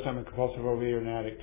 Louis. I'm a compulsive overeater and addict.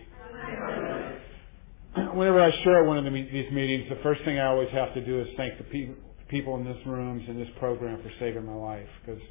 Whenever I share one of the these meetings, the first thing I always have to do is thank the pe- people in this rooms in this program for saving my life because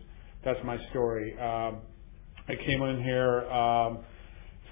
that's my story. Um, I came in here um,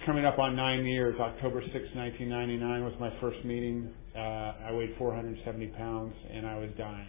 coming up on nine years. October 6, 1999 was my first meeting. Uh, I weighed 470 pounds and I was dying.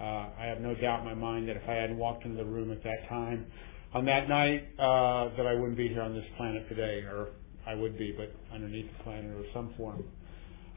Uh, I have no doubt in my mind that if I hadn't walked into the room at that time, on that night, uh, that I wouldn't be here on this planet today, or I would be, but underneath the planet or some form.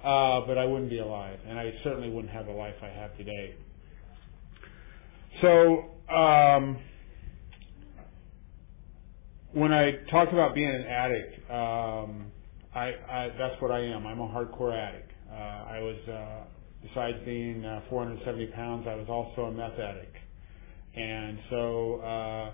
Uh, but I wouldn't be alive, and I certainly wouldn't have the life I have today. So, um, when I talk about being an addict, um, I, I, that's what I am. I'm a hardcore addict. Uh, I was, uh, besides being uh, 470 pounds, I was also a meth addict, and so uh,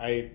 I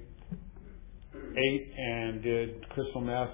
ate and did crystal meth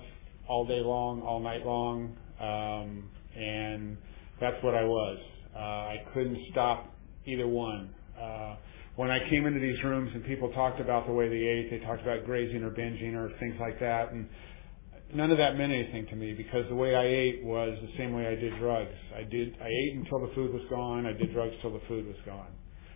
all day long, all night long, um, and that's what I was. Uh, I couldn't stop either one. Uh, when I came into these rooms and people talked about the way they ate, they talked about grazing or binging or things like that, and none of that meant anything to me because the way I ate was the same way I did drugs. I did I ate until the food was gone. I did drugs till the food was gone.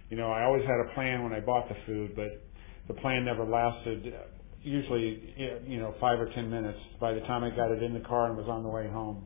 You know, I always had a plan when I bought the food, but the plan never lasted. Usually, you know, five or ten minutes by the time I got it in the car and was on the way home.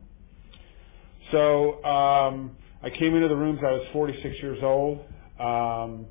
So um, I came into the rooms. I was 46 years old. Um,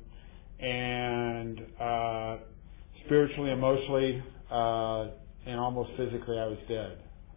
and uh, spiritually, emotionally, uh, and almost physically, I was dead.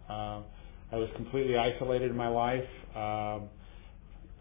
Uh, I was completely isolated in my life. Um,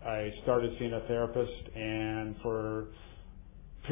I started seeing a therapist, and for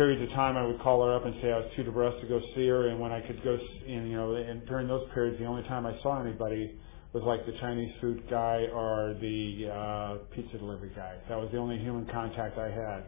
periods of time, I would call her up and say I was too depressed to go see her, and when I could go, and you know, and during those periods, the only time I saw anybody was like the Chinese food guy or the uh, pizza delivery guy. That was the only human contact I had.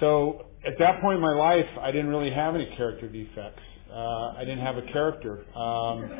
So at that point in my life, I didn't really have any character defects. Uh, I didn't have a character. Um,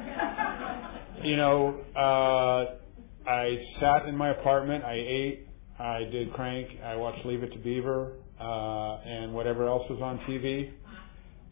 you know, uh, I sat in my apartment. I ate. I did crank. I watched Leave It to Beaver uh, and whatever else was on TV,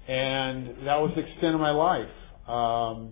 and that was the extent of my life. Um,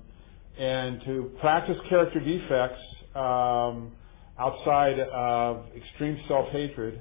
and to practice character defects um, outside of extreme self-hatred.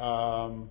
Um,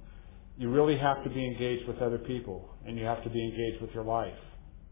you really have to be engaged with other people and you have to be engaged with your life.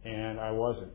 And I wasn't.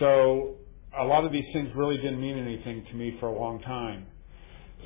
So a lot of these things really didn't mean anything to me for a long time.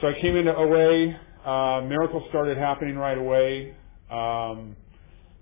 So I came into OA. Uh, miracles started happening right away. Um,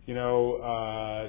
you know, uh,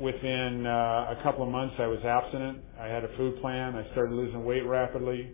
within uh, a couple of months, I was abstinent. I had a food plan. I started losing weight rapidly.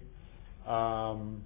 Um,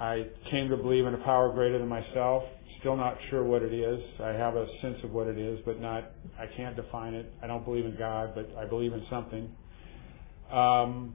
I came to believe in a power greater than myself. Still not sure what it is. I have a sense of what it is, but not. I can't define it. I don't believe in God, but I believe in something. Um,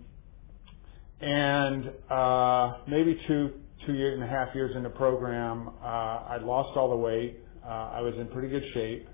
and uh, maybe two two and a half years in the program, uh, I lost all the weight. Uh, I was in pretty good shape,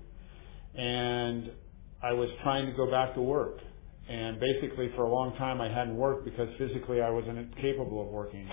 and I was trying to go back to work. And basically, for a long time, I hadn't worked because physically I wasn't capable of working.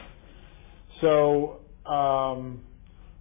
So um,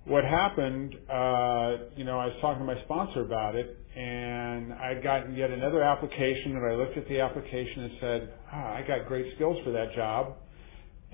what happened, uh, you know, I was talking to my sponsor about it, and I'd gotten yet another application, and I looked at the application and said, ah, I got great skills for that job.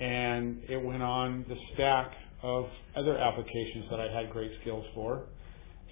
And it went on the stack of other applications that I had great skills for,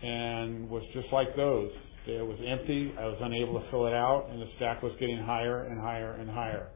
and was just like those. It was empty. I was unable to fill it out, and the stack was getting higher and higher and higher.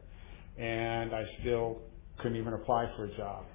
And I still couldn't even apply for a job.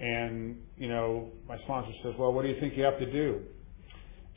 And, you know, my sponsor says, well, what do you think you have to do?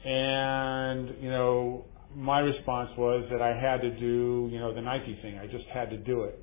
And, you know, my response was that I had to do, you know, the Nike thing. I just had to do it.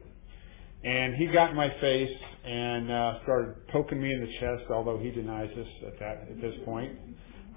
And he got in my face and uh, started poking me in the chest, although he denies this at that at this point.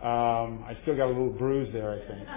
Um, I still got a little bruise there, I think.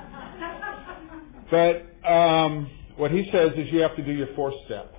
But um, what he says is you have to do your fourth step.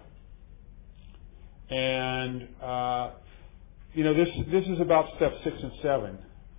And uh, you know, this this is about step six and seven,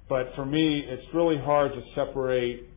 but for me, it's really hard to separate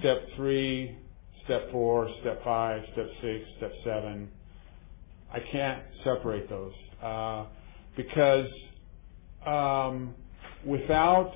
step three, step four, step five, step six, step seven. I can't separate those uh, because um, without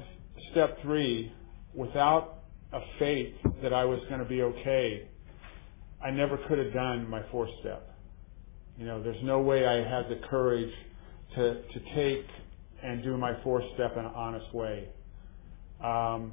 step three, without a faith that I was going to be okay, I never could have done my fourth step. You know, there's no way I had the courage to to take and do my fourth step in an honest way. Um,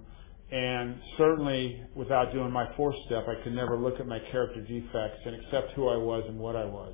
and certainly, without doing my fourth step, I could never look at my character defects and accept who I was and what I was.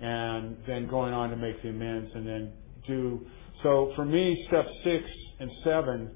And then going on to make the amends and then do. So for me, step six and seven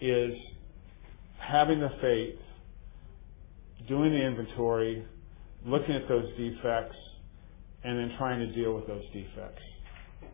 is having the faith, doing the inventory, looking at those defects, and then trying to deal with those defects.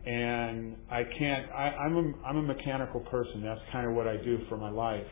And I can't, I, I'm, a, I'm a mechanical person. That's kind of what I do for my life.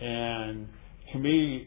And to me,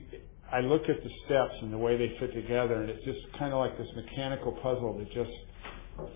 I look at the steps and the way they fit together, and it's just kind of like this mechanical puzzle that just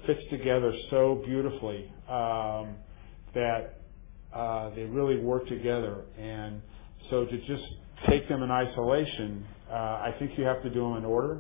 fits together so beautifully um, that uh, they really work together. And so to just take them in isolation, uh, I think you have to do them in order.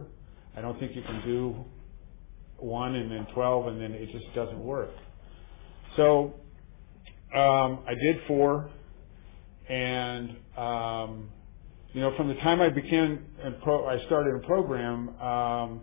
I don't think you can do one and then 12 and then it just doesn't work. So um, I did four, and um, you know, from the time I began and pro- I started a program, um,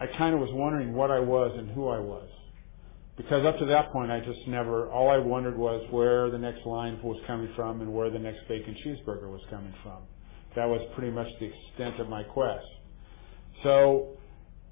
I kind of was wondering what I was and who I was, because up to that point, I just never. All I wondered was where the next line was coming from and where the next bacon cheeseburger was coming from. That was pretty much the extent of my quest. So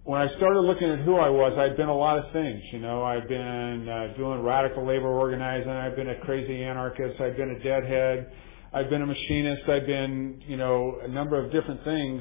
when I started looking at who I was, I'd been a lot of things. You know, I'd been uh, doing radical labor organizing. I'd been a crazy anarchist. I'd been a deadhead. I'd been a machinist. I've been, you know, a number of different things.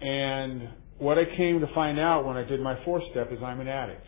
And what I came to find out when I did my fourth step is I'm an addict.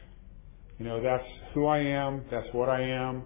You know, that's who I am. That's what I am.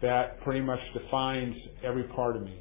That pretty much defines every part of me.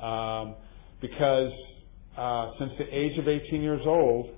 Um, because uh, since the age of 18 years old,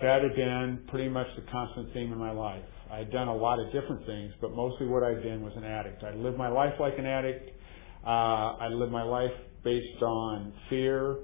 that had been pretty much the constant theme in my life. I had done a lot of different things, but mostly what I'd been was an addict. I lived my life like an addict. Uh, I lived my life based on fear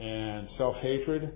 and self-hatred,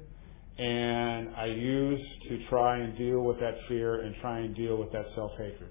and I used to try and deal with that fear and try and deal with that self-hatred.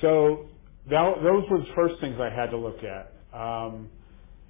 So that, those were the first things I had to look at. Um,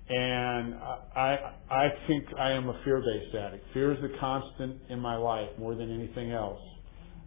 and I, I think I am a fear-based addict. Fear is a constant in my life more than anything else.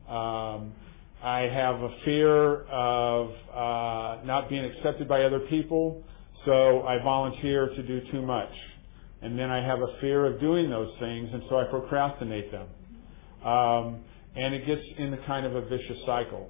Um, I have a fear of uh, not being accepted by other people, so I volunteer to do too much. And then I have a fear of doing those things, and so I procrastinate them. Um, and it gets into kind of a vicious cycle.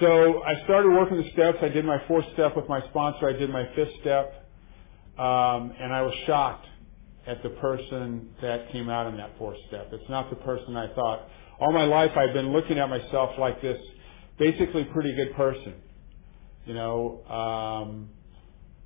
So I started working the steps. I did my fourth step with my sponsor. I did my fifth step. Um, and I was shocked at the person that came out in that fourth step. It's not the person I thought. All my life I've been looking at myself like this basically pretty good person. You know, um,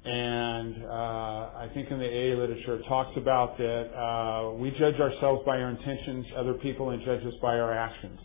and uh, I think in the AA literature it talks about that uh, we judge ourselves by our intentions, other people and judge us by our actions.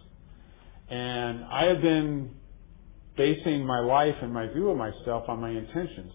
And I have been basing my life and my view of myself on my intentions.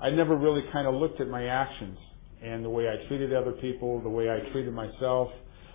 I never really kind of looked at my actions and the way I treated other people, the way I treated myself,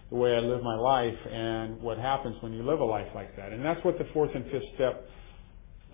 the way I lived my life, and what happens when you live a life like that. And that's what the fourth and fifth step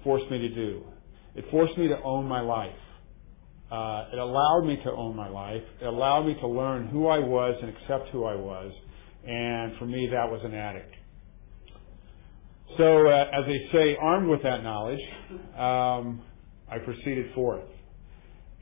forced me to do. It forced me to own my life. Uh, it allowed me to own my life. It allowed me to learn who I was and accept who I was. And for me, that was an addict. So, uh, as they say, armed with that knowledge, um, I proceeded forth.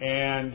And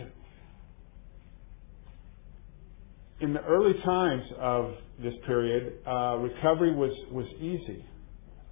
in the early times of this period, uh, recovery was was easy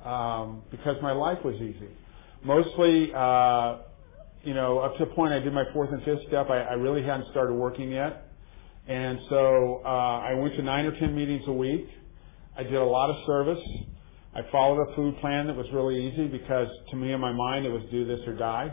um, because my life was easy. Mostly, uh, you know, up to the point I did my fourth and fifth step, I, I really hadn't started working yet, and so uh, I went to nine or ten meetings a week. I did a lot of service. I followed a food plan that was really easy because to me in my mind it was do this or die.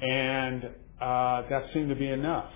And uh, that seemed to be enough.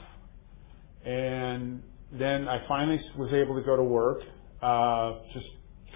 And then I finally was able to go to work, uh, just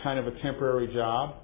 kind of a temporary job.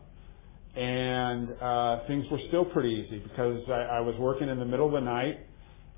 And uh, things were still pretty easy because I, I was working in the middle of the night.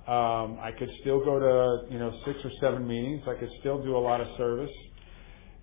Um, I could still go to you know six or seven meetings. I could still do a lot of service,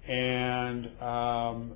and um,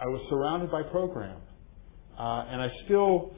I was surrounded by program. Uh, and I still,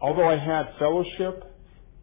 although I had fellowship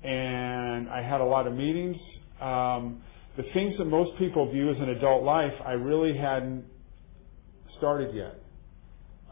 and I had a lot of meetings. Um, the things that most people view as an adult life, I really hadn't started yet.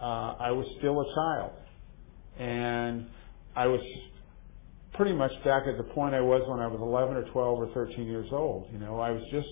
Uh, I was still a child, and I was pretty much back at the point I was when I was 11 or 12 or 13 years old. You know, I was just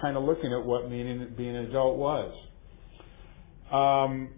kind of looking at what meaning being an adult was. Um,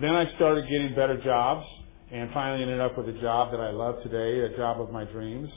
then I started getting better jobs, and finally ended up with a job that I love today, a job of my dreams.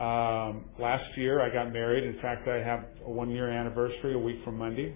Um, last year I got married. In fact, I have a one year anniversary a week from Monday.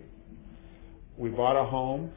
We bought a home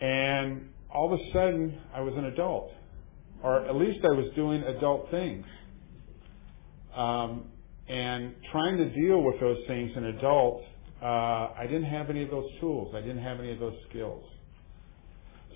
and all of a sudden I was an adult. Or at least I was doing adult things. Um, and trying to deal with those things in adult, uh, I didn't have any of those tools. I didn't have any of those skills.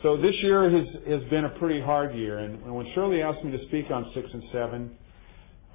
So this year has, has been a pretty hard year. And when Shirley asked me to speak on six and seven,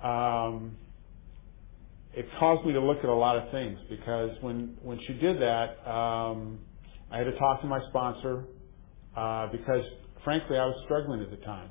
um, it caused me to look at a lot of things because when when she did that, um, I had to talk to my sponsor uh, because frankly I was struggling at the time,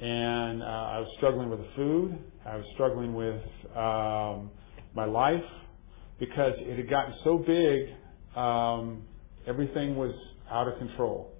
and uh, I was struggling with the food, I was struggling with um, my life because it had gotten so big, um, everything was out of control.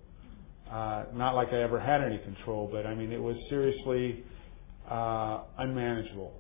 Uh, not like I ever had any control, but I mean it was seriously uh, unmanageable.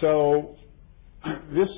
So this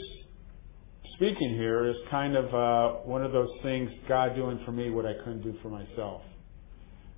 speaking here is kind of uh, one of those things God doing for me what I couldn't do for myself.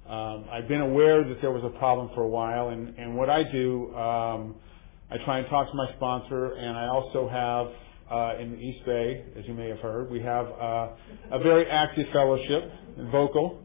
Um, I've been aware that there was a problem for a while, and, and what I do, um, I try and talk to my sponsor, and I also have uh, in the East Bay, as you may have heard, we have uh, a very active fellowship, and vocal,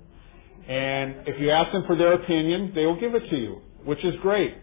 and if you ask them for their opinion, they will give it to you which is great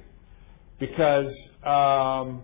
because um,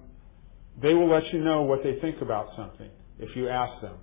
they will let you know what they think about something if you ask them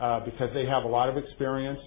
uh, because they have a lot of experience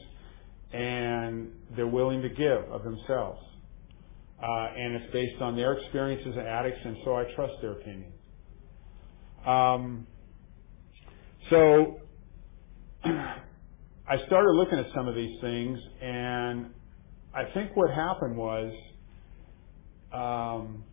and they're willing to give of themselves. Uh, and it's based on their experiences as addicts, and so I trust their opinion. Um, so I started looking at some of these things, and I think what happened was um,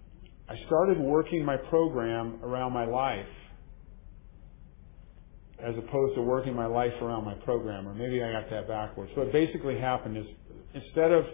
I started working my program around my life as opposed to working my life around my program, or maybe I got that backwards. What basically happened is instead of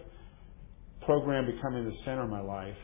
program becoming the center of my life,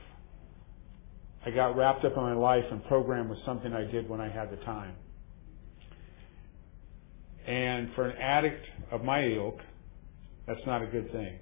I got wrapped up in my life and program was something I did when I had the time. And for an addict of my ilk, that's not a good thing.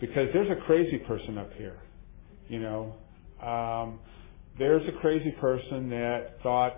Because there's a crazy person up here. You know, um, there's a crazy person that thought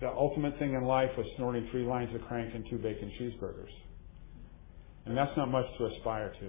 the ultimate thing in life was snorting three lines of crank and two bacon cheeseburgers. And that's not much to aspire to.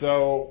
So,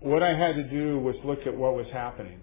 what I had to do was look at what was happening.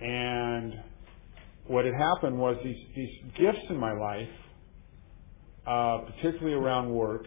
And what had happened was these, these gifts in my life, uh, particularly around work,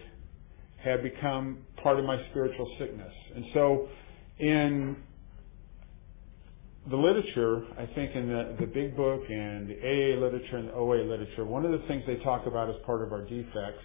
had become part of my spiritual sickness. And so in the literature, I think in the, the big book and the AA literature and the OA literature, one of the things they talk about as part of our defects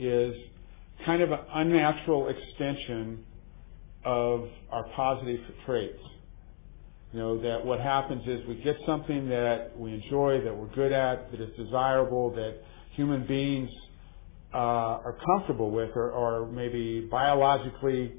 is kind of an unnatural extension of our positive traits. You know, that what happens is we get something that we enjoy, that we're good at, that is desirable, that human beings uh, are comfortable with or, or maybe biologically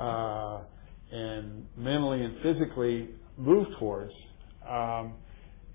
uh, and mentally and physically move towards. Um,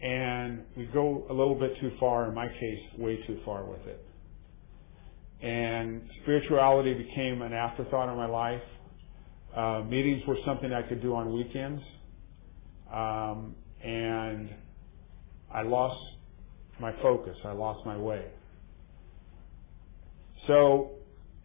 and we go a little bit too far, in my case, way too far with it. And spirituality became an afterthought in my life. Uh, meetings were something I could do on weekends. Um, and I lost my focus. I lost my way. So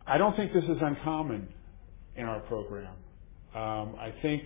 I don't think this is uncommon in our program. Um, I think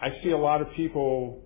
I see a lot of people,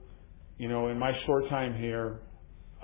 you know, in my short time here,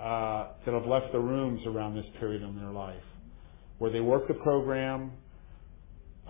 uh, that have left the rooms around this period in their life, where they work the program,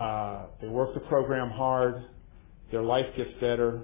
uh, they work the program hard, their life gets better,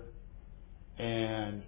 and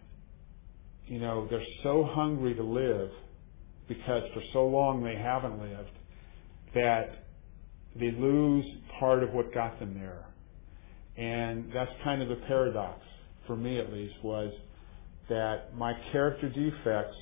you know they're so hungry to live because for so long they haven't lived that they lose part of what got them there. And that's kind of the paradox, for me at least, was that my character defects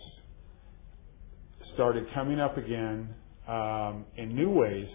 started coming up again um, in new ways.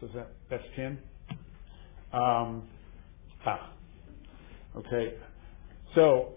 So is that that's ten. Um, ah, okay. So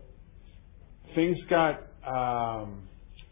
things got um,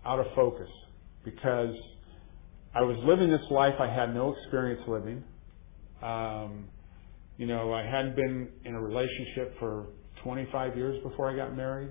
out of focus because I was living this life I had no experience living. Um, you know, I hadn't been in a relationship for 25 years before I got married.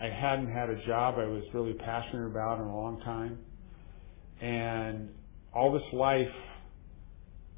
I hadn't had a job I was really passionate about in a long time. And all this life,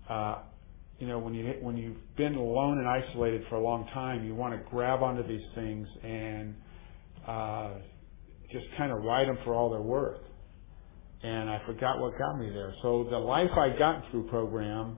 uh, you know, when you when you've been alone and isolated for a long time, you want to grab onto these things and uh, just kind of ride them for all they're worth. And I forgot what got me there. So the life I got through program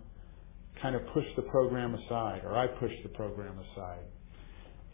kind of pushed the program aside, or I pushed the program aside.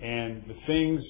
And the things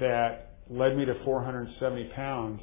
that led me to 470 pounds,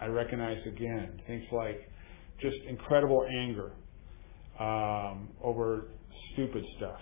I recognize again. Things like just incredible anger um, over stupid stuff.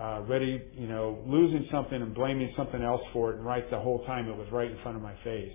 Uh, ready, you know, losing something and blaming something else for it, and right the whole time it was right in front of my face.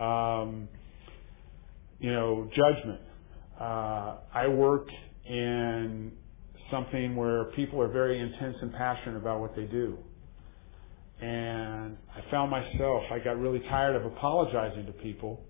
Um, you know, judgment. Uh, I work in something where people are very intense and passionate about what they do. And I found myself, I got really tired of apologizing to people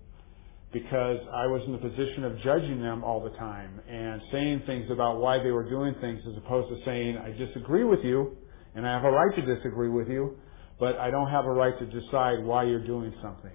because I was in the position of judging them all the time and saying things about why they were doing things as opposed to saying, I disagree with you and I have a right to disagree with you, but I don't have a right to decide why you're doing something.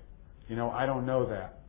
You know, I don't know that.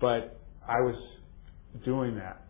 But I was doing that.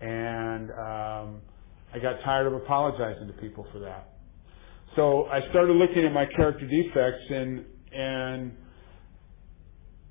And um, I got tired of apologizing to people for that. So I started looking at my character defects and and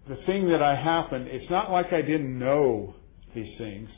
the thing that I happened, it's not like I didn't know these things,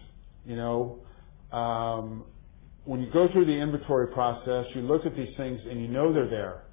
you know. Um, when you go through the inventory process, you look at these things and you know they're there.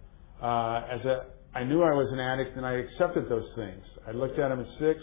Uh, as a, I knew I was an addict and I accepted those things. I looked at them at six.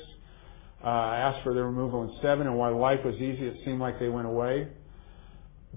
Uh, I asked for their removal in seven, and while life was easy, it seemed like they went away.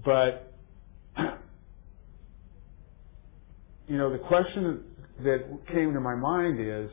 But you know, the question that came to my mind is,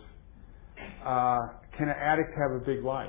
uh, can an addict have a big life?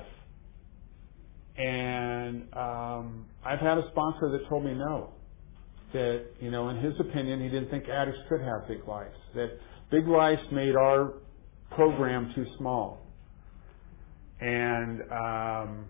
And um, I've had a sponsor that told me no. That you know, in his opinion, he didn't think addicts could have big lives. That big lives made our program too small. And um,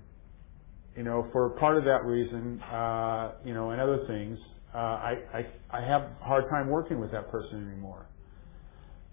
you know, for part of that reason, uh, you know, and other things, uh, I, I I have a hard time working with that person anymore.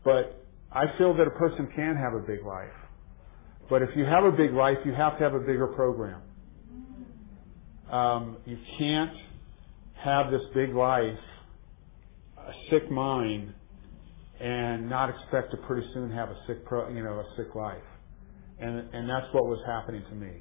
But I feel that a person can have a big life. But if you have a big life, you have to have a bigger program. Um, you can't have this big life, a sick mind, and not expect to pretty soon have a sick, pro, you know, a sick life. And and that's what was happening to me.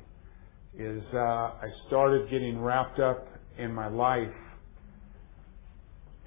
Is uh, I started getting wrapped up in my life,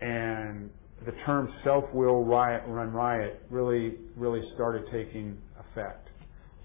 and the term self-will riot, run riot really, really started taking effect.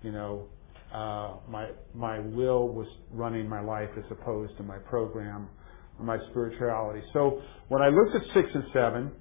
You know, uh, my my will was running my life as opposed to my program or my spirituality. So when I looked at six and seven,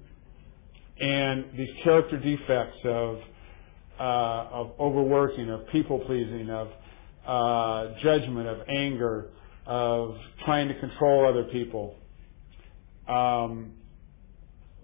and these character defects of uh, of overworking, of people pleasing, of uh, judgment, of anger, of trying to control other people. Um,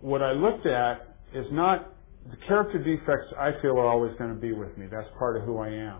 what I looked at is not the character defects I feel are always going to be with me. That's part of who I am.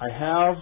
I have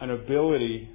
an ability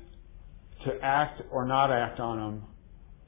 to act or not act on them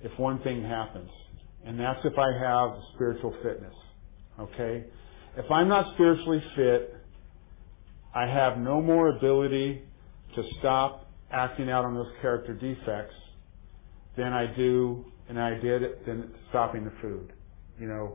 if one thing happens. And that's if I have spiritual fitness. Okay? If I'm not spiritually fit, I have no more ability to stop acting out on those character defects than I do and I did it than stopping the food. You know,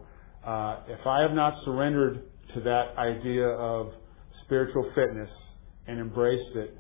uh, if I have not surrendered to that idea of spiritual fitness and embraced it,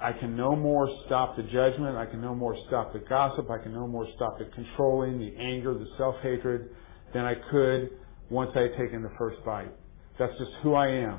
I can no more stop the judgment. I can no more stop the gossip. I can no more stop the controlling, the anger, the self-hatred than I could once I had taken the first bite. That's just who I am.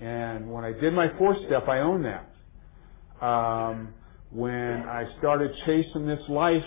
And when I did my fourth step, I owned that. Um, when I started chasing this life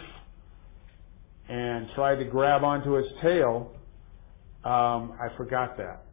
and tried to grab onto its tail, um, I forgot that.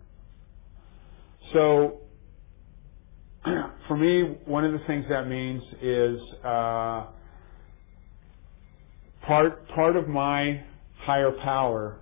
So for me, one of the things that means is uh, part part of my higher power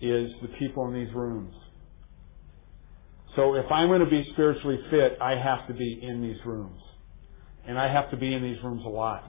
is the people in these rooms. So if I'm going to be spiritually fit, I have to be in these rooms, and I have to be in these rooms a lot.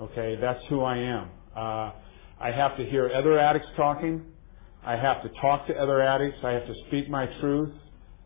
Okay, that's who I am. Uh, I have to hear other addicts talking. I have to talk to other addicts. I have to speak my truth.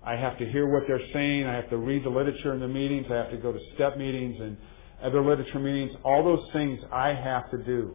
I have to hear what they're saying. I have to read the literature in the meetings. I have to go to step meetings and other literature meetings. All those things I have to do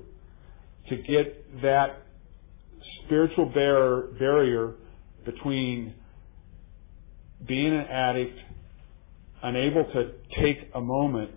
to get that spiritual bar- barrier between being an addict, unable to take a moment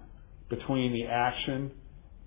between the action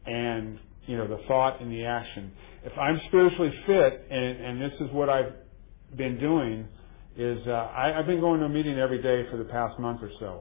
and you know the thought and the action. If I'm spiritually fit, and, and this is what I've been doing, is uh, I, I've been going to a meeting every day for the past month or so.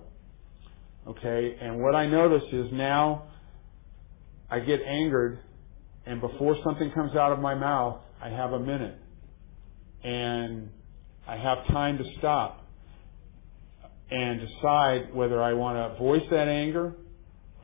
Okay, and what I notice is now I get angered, and before something comes out of my mouth, I have a minute, and I have time to stop and decide whether I want to voice that anger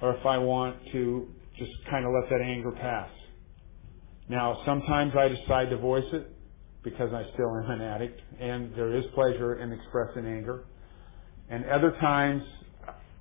or if I want to just kind of let that anger pass. Now, sometimes I decide to voice it because I still am an addict and there is pleasure in expressing anger. And other times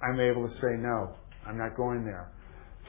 I'm able to say no, I'm not going there.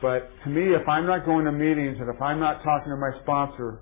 But to me, if I'm not going to meetings and if I'm not talking to my sponsor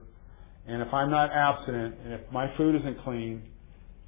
and if I'm not abstinent and if my food isn't clean,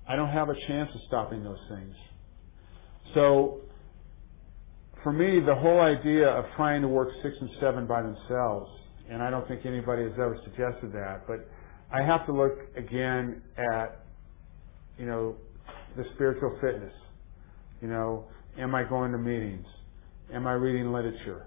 I don't have a chance of stopping those things. So for me, the whole idea of trying to work six and seven by themselves, and I don't think anybody has ever suggested that, but I have to look again at, you know, the spiritual fitness. You know, am I going to meetings? Am I reading literature?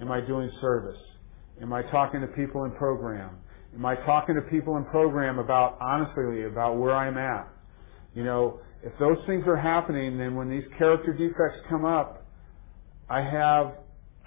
Am I doing service? Am I talking to people in program? Am I talking to people in program about, honestly, about where I'm at? You know, if those things are happening, then when these character defects come up, I have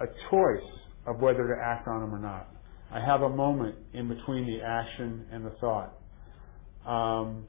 a choice of whether to act on them or not. I have a moment in between the action and the thought. Um,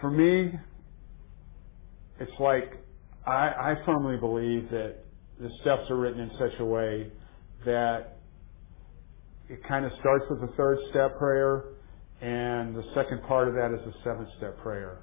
for me, it's like I, I firmly believe that the steps are written in such a way that it kind of starts with the third step prayer, and the second part of that is the seventh step prayer.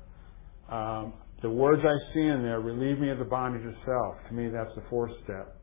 Um, the words I see in there, relieve me of the bondage of self. To me, that's the fourth step.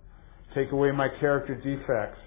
Take away my character defects,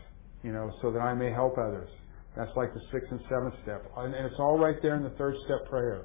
you know, so that I may help others. That's like the sixth and seventh step. And it's all right there in the third step prayer.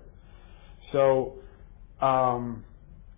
So, um,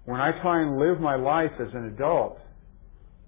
when I try and live my life as an adult,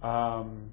um,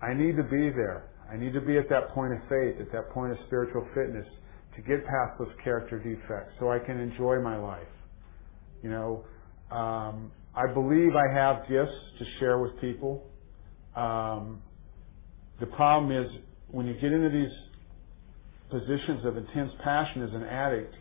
I need to be there. I need to be at that point of faith, at that point of spiritual fitness, to get past those character defects so I can enjoy my life. You know, um, I believe I have gifts to share with people. Um, the problem is when you get into these positions of intense passion as an addict,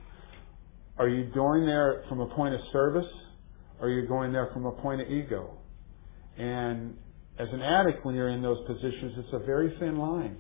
are you going there from a point of service or are you going there from a point of ego? And as an addict, when you're in those positions, it's a very thin line.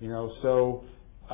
You know, so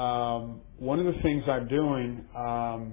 um, one of the things I'm doing, um,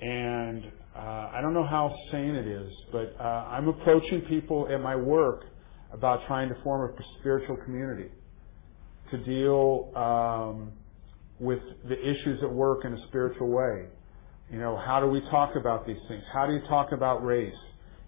and uh, I don't know how sane it is, but uh, I'm approaching people at my work about trying to form a spiritual community to deal um, with the issues at work in a spiritual way. You know, how do we talk about these things? How do you talk about race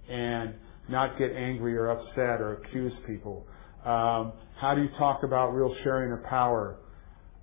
and not get angry or upset or accuse people? Um, how do you talk about real sharing of power?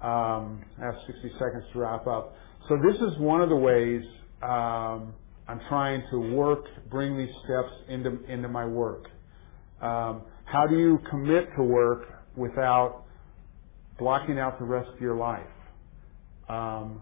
Um, I have 60 seconds to wrap up. So this is one of the ways um, I'm trying to work, bring these steps into into my work. Um, how do you commit to work without blocking out the rest of your life? Um,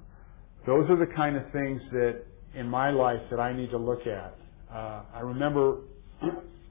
those are the kind of things that in my life that I need to look at. Uh, I remember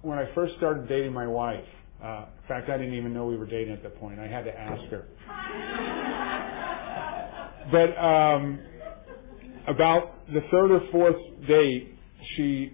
when I first started dating my wife. Uh, in fact, I didn't even know we were dating at that point. I had to ask her. but um, about the third or fourth date, she,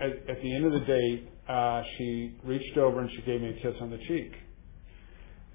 at, at the end of the date, uh, she reached over and she gave me a kiss on the cheek.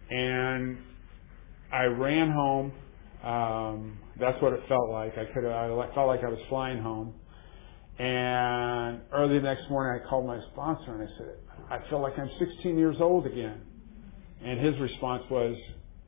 And I ran home. Um, that's what it felt like. I could I felt like I was flying home. And early the next morning, I called my sponsor and I said, I feel like I'm 16 years old again. And his response was,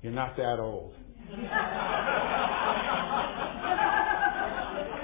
You're not that old.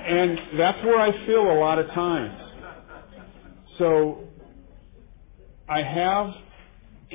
and that's where I feel a lot of times. So I have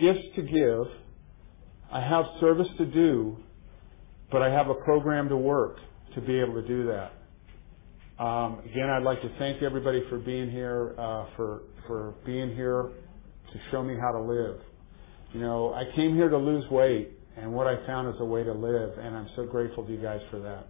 gifts to give, I have service to do, but I have a program to work to be able to do that. Um, again, I'd like to thank everybody for being here, uh, for for being here to show me how to live. You know, I came here to lose weight, and what I found is a way to live, and I'm so grateful to you guys for that.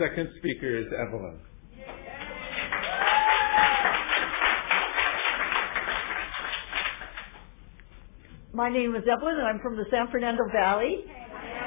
Second speaker is Evelyn. My name is Evelyn, and I'm from the San Fernando Valley.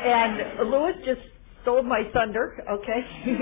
And Louis just stole my thunder. Okay.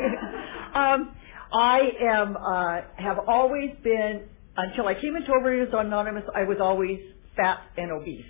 um, I am uh, have always been until I came into Overeaters Anonymous. I was always fat and obese.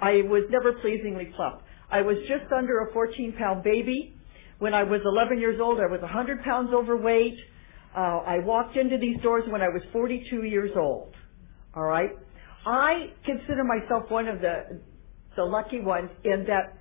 I was never pleasingly plump. I was just under a 14 pound baby. When I was 11 years old, I was 100 pounds overweight. Uh, I walked into these doors when I was 42 years old. All right. I consider myself one of the the lucky ones in that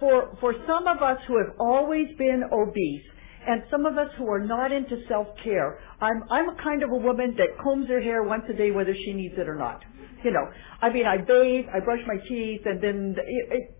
for for some of us who have always been obese and some of us who are not into self care, I'm I'm a kind of a woman that combs her hair once a day whether she needs it or not. You know, I mean, I bathe, I brush my teeth, and then it, it,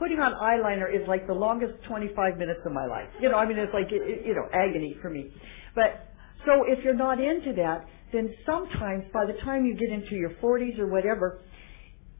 putting on eyeliner is like the longest 25 minutes of my life. You know, I mean, it's like it, you know agony for me. But so if you're not into that, then sometimes by the time you get into your 40s or whatever,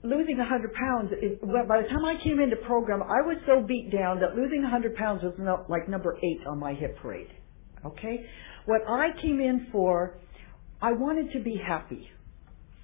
losing 100 pounds, is, by the time I came into program, I was so beat down that losing 100 pounds was no, like number eight on my hit parade. Okay? What I came in for, I wanted to be happy,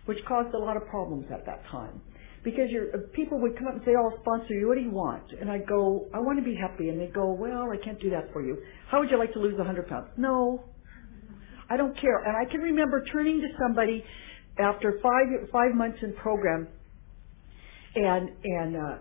which caused a lot of problems at that time. Because your, uh, people would come up and say, oh, I'll sponsor you. What do you want? And I'd go, I want to be happy. And they'd go, well, I can't do that for you. How would you like to lose 100 pounds? No, I don't care. And I can remember turning to somebody after five five months in program, and and uh,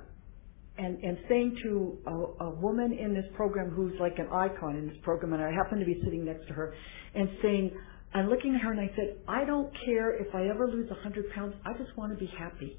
and and saying to a, a woman in this program who's like an icon in this program, and I happened to be sitting next to her, and saying, I'm looking at her and I said, I don't care if I ever lose hundred pounds. I just want to be happy,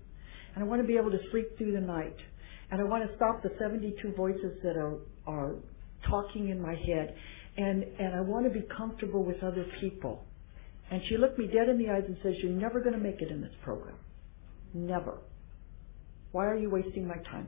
and I want to be able to sleep through the night, and I want to stop the 72 voices that are are talking in my head and and I want to be comfortable with other people. And she looked me dead in the eyes and says, "You're never going to make it in this program. Never. Why are you wasting my time?"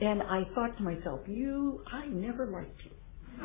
And I thought to myself, "You, I never liked you."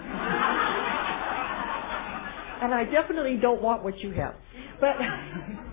and I definitely don't want what you have. But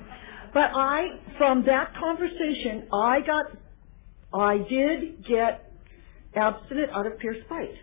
but I from that conversation, I got I did get abstinent out of pure spite.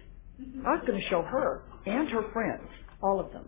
I was going to show her and her friends, all of them.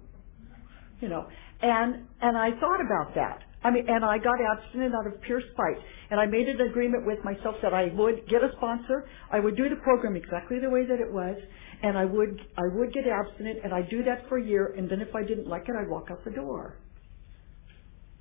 You know, and and I thought about that. I mean, and I got abstinent out of pure spite, and I made an agreement with myself that I would get a sponsor. I would do the program exactly the way that it was, and I would I would get abstinent, and I'd do that for a year, and then if I didn't like it, I'd walk out the door.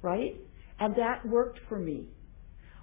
Right? And that worked for me.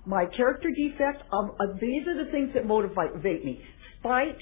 My character defect, um, uh, these are the things that motivate me. Spite,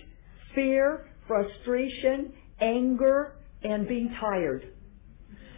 fear, frustration, anger, and being tired.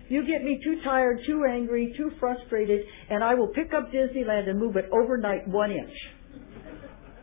You get me too tired, too angry, too frustrated, and I will pick up Disneyland and move it overnight one inch.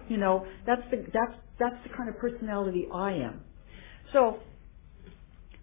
You know, that's the that's that's the kind of personality I am. So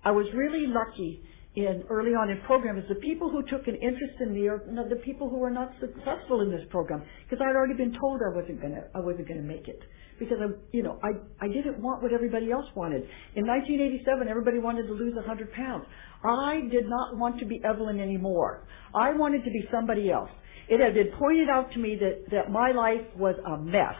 I was really lucky in early on in program is the people who took an interest in me are the people who were not successful in this program because I'd already been told I wasn't gonna I wasn't gonna make it because I, you know, I, I didn't want what everybody else wanted. In 1987, everybody wanted to lose 100 pounds. I did not want to be Evelyn anymore. I wanted to be somebody else. It had been pointed out to me that, that my life was a mess.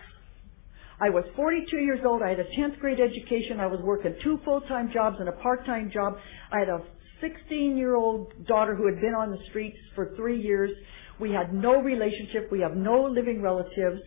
I was 42 years old. I had a 10th grade education. I was working two full-time jobs and a part-time job. I had a 16 year old daughter who had been on the streets for three years. We had no relationship. We have no living relatives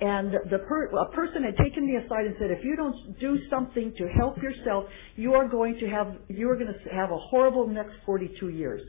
and the per, a person had taken me aside and said, if you don't do something to help yourself, you are going to have you are going to have a horrible next 42 years.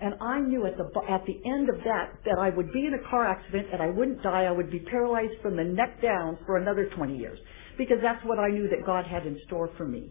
And I knew at the at the end of that that I would be in a car accident and I wouldn't die. I would be paralyzed from the neck down for another 20 years because that's what I knew that God had in store for me.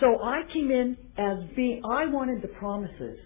So I came in as being I wanted the promises.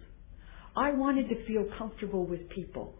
I wanted to feel comfortable with people.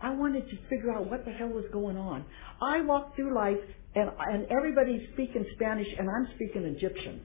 I wanted to figure out what the hell was going on. I walked through life and and everybody's speaking Spanish and I'm speaking Egyptian.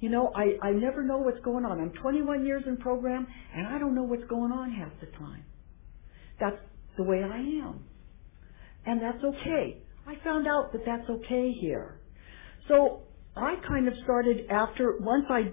You know, I, I never know what's going on. I'm 21 years in program and I don't know what's going on half the time. That's the way I am. And that's okay. I found out that that's okay here. So I kind of started after, once I,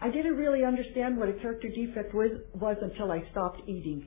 I didn't really understand what a character defect was, was until I stopped eating.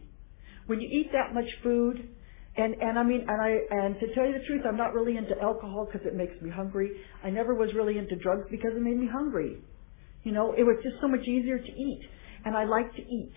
When you eat that much food, and and I mean, and I and to tell you the truth, I'm not really into alcohol because it makes me hungry. I never was really into drugs because it made me hungry. You know, it was just so much easier to eat, and I like to eat.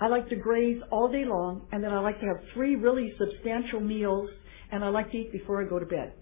I like to graze all day long, and then I like to have three really substantial meals, and I like to eat before I go to bed.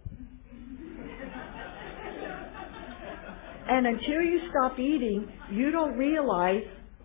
And until you stop eating, you don't realize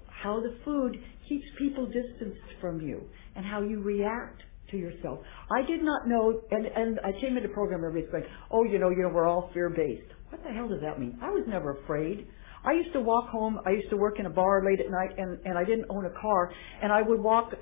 how the food keeps people distanced from you and how you react to yourself. I did not know, and, and I came into program, everybody's going, oh, you know, you know, we're all fear-based. What the hell does that mean? I was never afraid. I used to walk home, I used to work in a bar late at night, and, and I didn't own a car, and I would walk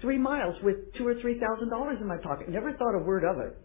three miles with two or three thousand dollars in my pocket. Never thought a word of it.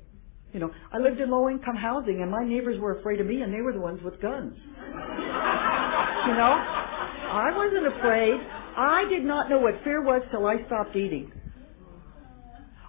You know, I lived in low income housing and my neighbors were afraid of me and they were the ones with guns. You know? I wasn't afraid. I did not know what fear was till I stopped eating.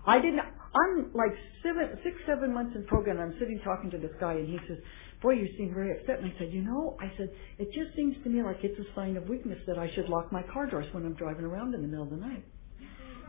I didn't. I'm like seven, six, seven months in program. And I'm sitting talking to this guy, and he says, "Boy, you seem very upset." And I said, "You know," I said, "it just seems to me like it's a sign of weakness that I should lock my car doors when I'm driving around in the middle of the night."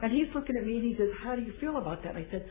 And he's looking at me, and he says, "How do you feel about that?" And I said,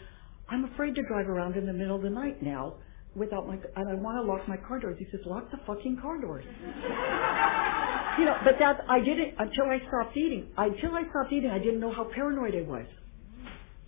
"I'm afraid to drive around in the middle of the night now." Without my, and I want to lock my car doors. He says, lock the fucking car doors. you know, but that, I did it until I stopped eating. Until I stopped eating, I didn't know how paranoid I was.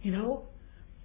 You know,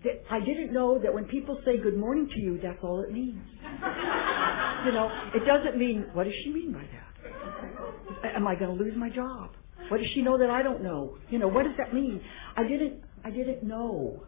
that I didn't know that when people say good morning to you, that's all it means. you know, it doesn't mean, what does she mean by that? Am I going to lose my job? What does she know that I don't know? You know, what does that mean? I didn't, I didn't know.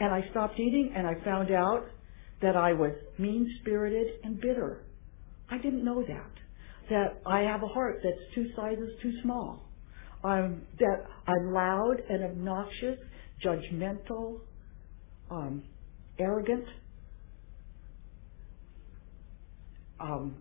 And I stopped eating and I found out that I was mean spirited and bitter. I didn't know that. That I have a heart that's two sizes too small. I'm, that I'm loud and obnoxious judgmental, um, arrogant, um,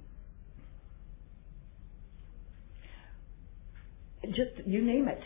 just you name it,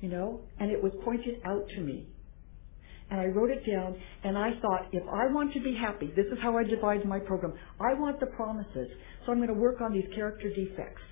you know, and it was pointed out to me. And I wrote it down and I thought, if I want to be happy, this is how I devised my program. I want the promises. So I'm going to work on these character defects.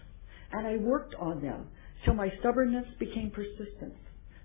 And I worked on them till my stubbornness became persistence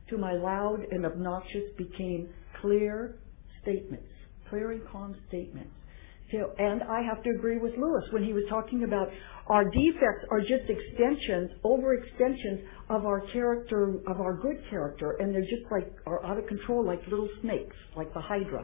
to my loud and obnoxious became clear statements, clear and calm statements. And I have to agree with Louis when he was talking about our defects are just extensions, overextensions of our character, of our good character, and they're just like, are out of control like little snakes, like the Hydra.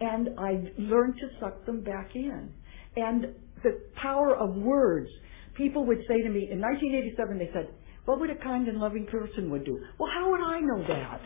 And I learned to suck them back in. And the power of words. People would say to me, in 1987 they said, what would a kind and loving person would do? Well, how would I know that?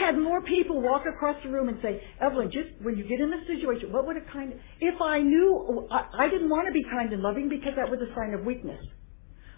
Had more people walk across the room and say, Evelyn, just when you get in this situation, what would a kind, if I knew, I, I didn't want to be kind and loving because that was a sign of weakness.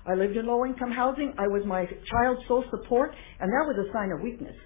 I lived in low income housing. I was my child's sole support, and that was a sign of weakness.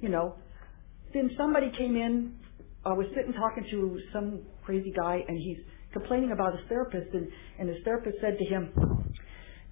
You know, then somebody came in. I was sitting talking to some crazy guy, and he's complaining about his therapist, and, and his therapist said to him,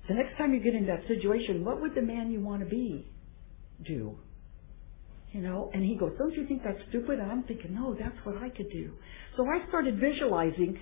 the next time you get in that situation, what would the man you want to be do? You know, and he goes, don't you think that's stupid? And I'm thinking, no, that's what I could do. So I started visualizing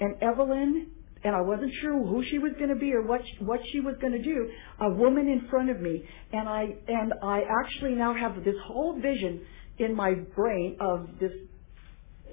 and Evelyn, and I wasn't sure who she was going to be or what she, what she was going to do, a woman in front of me, and I and I actually now have this whole vision in my brain of this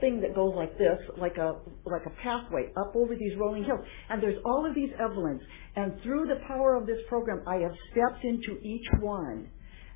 thing that goes like this, like a like a pathway up over these rolling hills. And there's all of these Evelyns. And through the power of this program, I have stepped into each one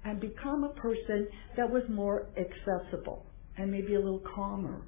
and become a person that was more accessible and maybe a little calmer.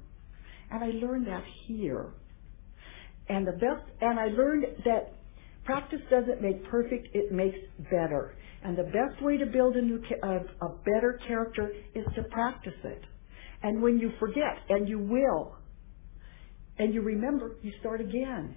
And I learned that here. And the best, and I learned that Practice doesn't make perfect, it makes better. And the best way to build a new, a, a better character is to practice it. And when you forget, and you will, and you remember, you start again.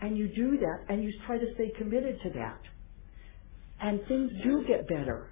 And you do that, and you try to stay committed to that. And things do get better.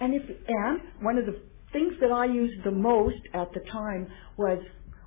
And if, and one of the things that I used the most at the time was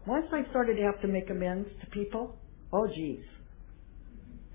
once I started to have to make amends to people, oh geez.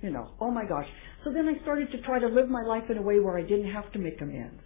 You know, oh my gosh. So then I started to try to live my life in a way where I didn't have to make amends.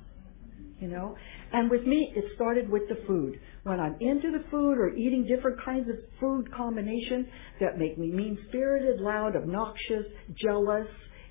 You know? And with me, it started with the food. When I'm into the food or eating different kinds of food combinations that make me mean spirited, loud, obnoxious, jealous,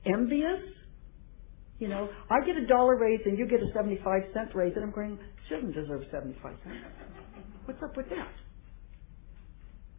envious, you know, I get a dollar raise and you get a 75 cent raise, and I'm going, she doesn't deserve 75 cents. What's up with that?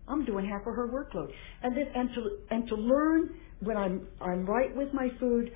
I'm doing half of her workload. And then, and to, and to learn when I'm, I'm right with my food,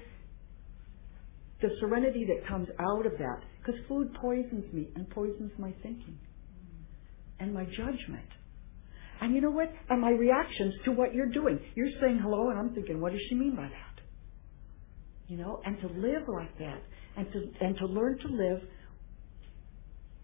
the serenity that comes out of that. Because food poisons me and poisons my thinking and my judgment. And you know what? And my reactions to what you're doing. You're saying hello, and I'm thinking, what does she mean by that? You know, and to live like that, and to and to learn to live,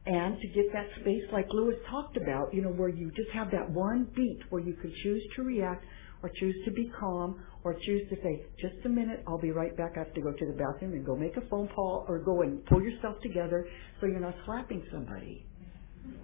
and to get that space like Louis talked about, you know, where you just have that one beat where you can choose to react, or choose to be calm, or choose to say, just a minute, I'll be right back. I have to go to the bathroom and go make a phone call, or go and pull yourself together so you're not slapping somebody,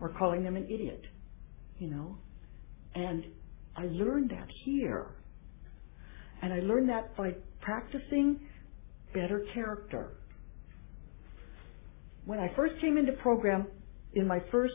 or calling them an idiot, you know. And I learned that here. And I learned that by practicing better character. When I first came into program in my first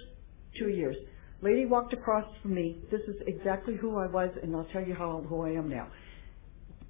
two years, lady walked across from me. This is exactly who I was, and I'll tell you how who I am now.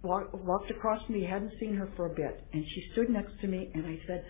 Walk, walked across from me, hadn't seen her for a bit, and she stood next to me, and I said,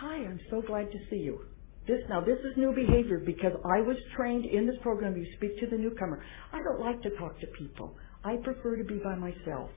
"Hi, I'm so glad to see you." This now this is new behavior because I was trained in this program. You speak to the newcomer. I don't like to talk to people. I prefer to be by myself.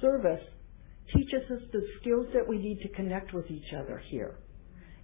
Service teaches us the skills that we need to connect with each other here.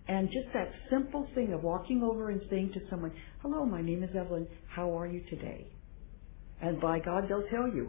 And just that simple thing of walking over and saying to someone, hello, my name is Evelyn, how are you today? And by God, they'll tell you,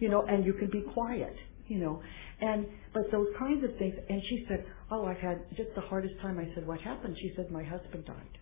you know, and you can be quiet, you know. And, but those kinds of things, and she said, oh, I've had just the hardest time. I said, what happened? She said, my husband died.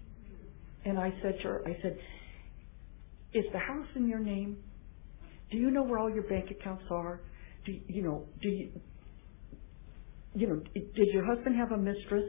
And I said to her, I said, is the house in your name? Do you know where all your bank accounts are? Do you know, do you, you know, did your husband have a mistress?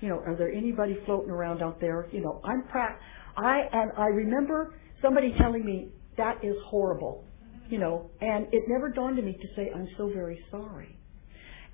You know, are there anybody floating around out there? You know, I'm prac. I and I remember somebody telling me that is horrible. You know, and it never dawned on me to say I'm so very sorry.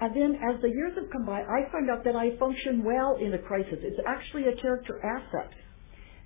And then as the years have come by, I find out that I function well in a crisis. It's actually a character asset.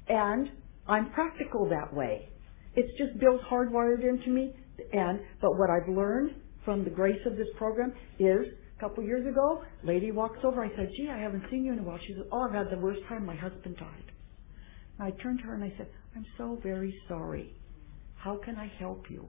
And I'm practical that way. It's just built hardwired into me. And, but what I've learned from the grace of this program is a couple years ago, lady walks over. I said, gee, I haven't seen you in a while. She said, oh, I've had the worst time. My husband died. And I turned to her and I said, I'm so very sorry. How can I help you?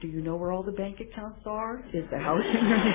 Do you know where all the bank accounts are? Is the house in your name?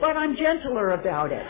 but I'm gentler about it.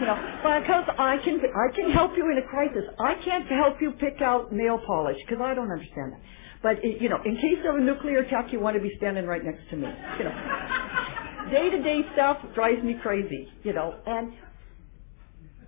You know, because I can I can help you in a crisis. I can't help you pick out nail polish because I don't understand that. But you know, in case of a nuclear attack, you want to be standing right next to me. You know, day to day stuff drives me crazy. You know, and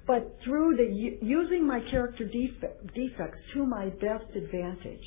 but through the using my character defects to my best advantage.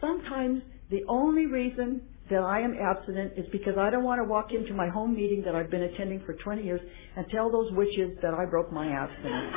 Sometimes the only reason that I am abstinent is because I don't want to walk into my home meeting that I've been attending for 20 years and tell those witches that I broke my abstinence.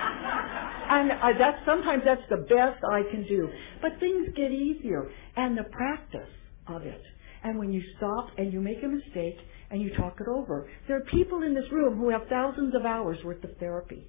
and I, that's sometimes that's the best I can do. But things get easier, and the practice of it. And when you stop and you make a mistake and you talk it over, there are people in this room who have thousands of hours worth of therapy.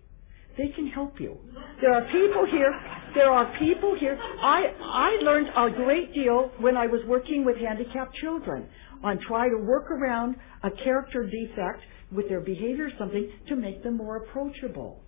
They can help you. There are people here. There are people here. I I learned a great deal when I was working with handicapped children on trying to work around a character defect with their behavior or something to make them more approachable.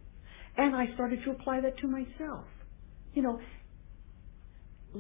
And I started to apply that to myself. You know,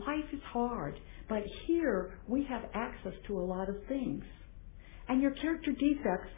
life is hard, but here we have access to a lot of things. And your character defects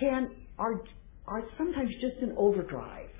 can are are sometimes just an overdrive.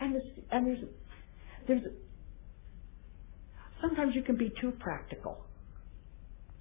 And, this, and there's, there's, sometimes you can be too practical.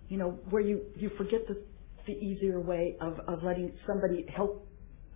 you know, where you, you forget the, the easier way of, of letting somebody help,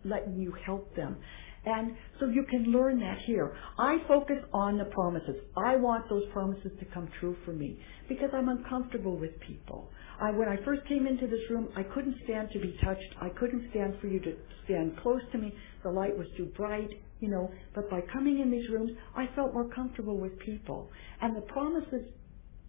letting you help them. And so you can learn that here. I focus on the promises. I want those promises to come true for me because I'm uncomfortable with people. I, when I first came into this room, I couldn't stand to be touched. I couldn't stand for you to stand close to me. The light was too bright, you know. But by coming in these rooms, I felt more comfortable with people. And the promises,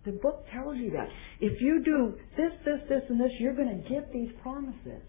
the book tells you that. If you do this, this, this, and this, you're going to get these promises.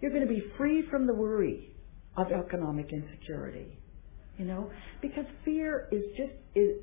You're going to be free from the worry of economic insecurity. You know, because fear is just is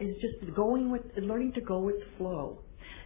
is just going with learning to go with the flow.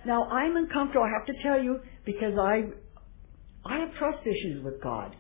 Now I'm uncomfortable. I have to tell you because I I have trust issues with God.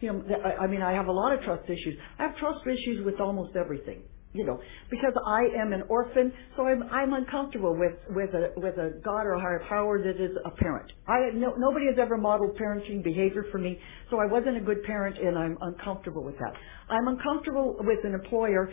You know, I mean, I have a lot of trust issues. I have trust issues with almost everything you know, because I am an orphan, so I'm I'm uncomfortable with with a with a God or a higher power that is a parent. I no, nobody has ever modeled parenting behavior for me, so I wasn't a good parent, and I'm uncomfortable with that. I'm uncomfortable with an employer.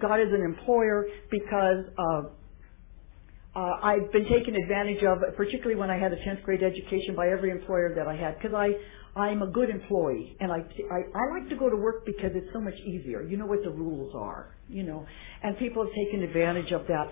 God is an employer because. Uh, uh, I've been taken advantage of, particularly when I had a 10th grade education, by every employer that I had, because I I'm a good employee, and I, I I like to go to work because it's so much easier. You know what the rules are you know, and people have taken advantage of that.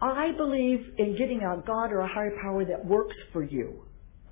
I believe in getting a God or a higher power that works for you.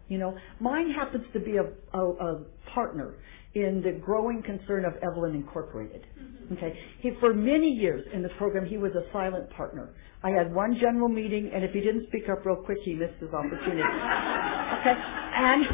You know, mine happens to be a, a, a partner in the growing concern of Evelyn Incorporated. Mm-hmm. Okay, he for many years in this program he was a silent partner. I had one general meeting, and if he didn't speak up real quick, he missed his opportunity. okay, and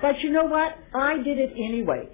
but you know what? I did it anyway.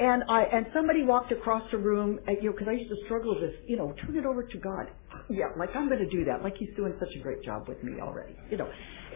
And I and somebody walked across the room, and, you know, because I used to struggle with. You know, turn it over to God. Yeah, like I'm going to do that. Like He's doing such a great job with me already. You know,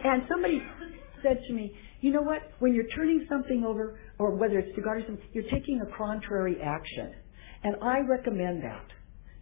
and somebody said to me, you know what? When you're turning something over, or whether it's to God or something, you're taking a contrary action, and I recommend that.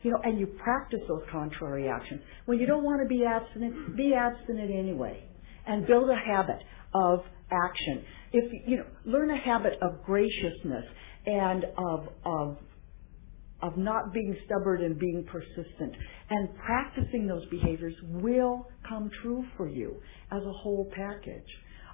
You know, and you practice those contrary actions. When you don't want to be abstinent, be abstinent anyway, and build a habit of action if you know, learn a habit of graciousness and of of of not being stubborn and being persistent. And practicing those behaviors will come true for you as a whole package.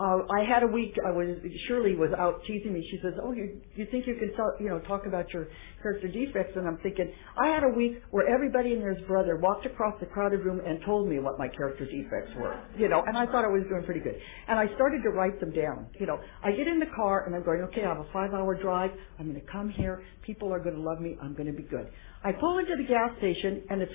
Uh, I had a week. I was Shirley was out teasing me. She says, "Oh, you you think you can tell, you know talk about your character defects?" And I'm thinking, I had a week where everybody and their brother walked across the crowded room and told me what my character defects were. You know, and I thought I was doing pretty good. And I started to write them down. You know, I get in the car and I'm going, okay, I have a five-hour drive. I'm going to come here. People are going to love me. I'm going to be good. I pull into the gas station and it's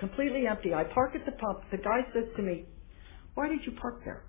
completely empty. I park at the pump. The guy says to me, "Why did you park there?"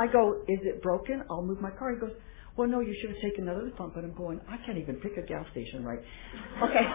I go, is it broken? I'll move my car. He goes, well, no, you should have taken another pump. And I'm going, I can't even pick a gas station right. Okay.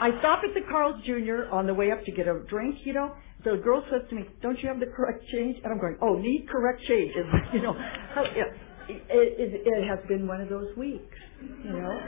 I stop at the Carl's Jr. on the way up to get a drink, you know. The girl says to me, don't you have the correct change? And I'm going, oh, need correct change. And, you know, it, it, it has been one of those weeks, you know.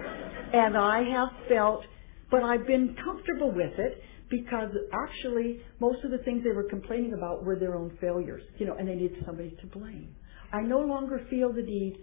And I have felt, but I've been comfortable with it because actually most of the things they were complaining about were their own failures, you know, and they needed somebody to blame. I no longer feel the need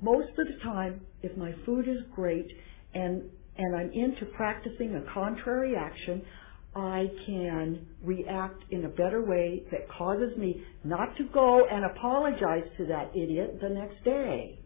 most of the time if my food is great and and I'm into practicing a contrary action, I can react in a better way that causes me not to go and apologize to that idiot the next day.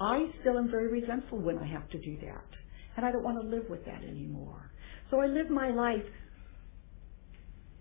I still am very resentful when I have to do that. And I don't want to live with that anymore. So I live my life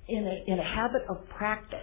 in a, in a habit of practice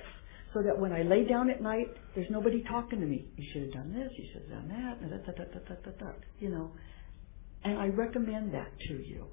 so that when I lay down at night, there's nobody talking to me. You should have done this, you should have done that, da, da, da, da, da, da, da, you know. And I recommend that to you.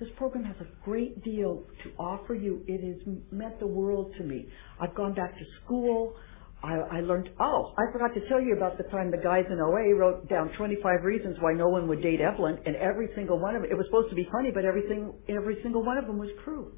This program has a great deal to offer you. It has meant the world to me. I've gone back to school. I, I learned, oh, I forgot to tell you about the time the guys in OA wrote down 25 reasons why no one would date Evelyn, and every single one of them, it was supposed to be funny, but everything, every single one of them was true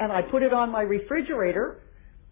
and I put it on my refrigerator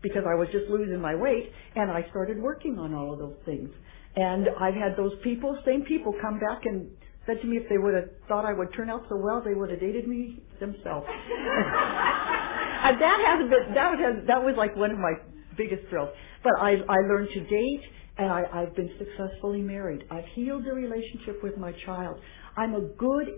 because I was just losing my weight, and I started working on all of those things. And I've had those people, same people, come back and said to me if they would have thought I would turn out so well, they would have dated me themselves. and that has been that was that was like one of my biggest thrills. But I I learned to date, and I, I've been successfully married. I've healed the relationship with my child. I'm a good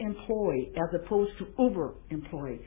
employee as opposed to uber employee.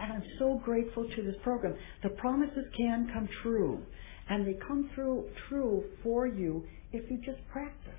And I'm so grateful to this program. The promises can come true. And they come through true for you if you just practice.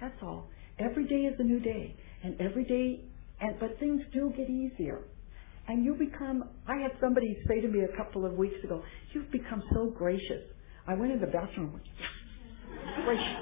That's all. Every day is a new day. And every day and but things do get easier. And you become I had somebody say to me a couple of weeks ago, You've become so gracious. I went in the bathroom and went, gracious.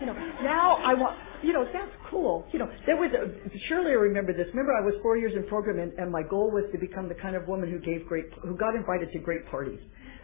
You know, now I want you know, that's cool. You know, there was a, surely I remember this. Remember, I was four years in program, and, and my goal was to become the kind of woman who gave great, who got invited to great parties.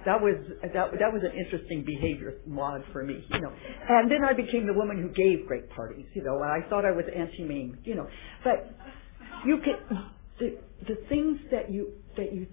That was that that was an interesting behavior mod for me, you know. And then I became the woman who gave great parties, you know. And I thought I was Auntie Mame, you know. But you can the the things that you that you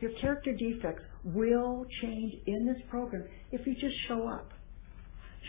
your character defects will change in this program if you just show up.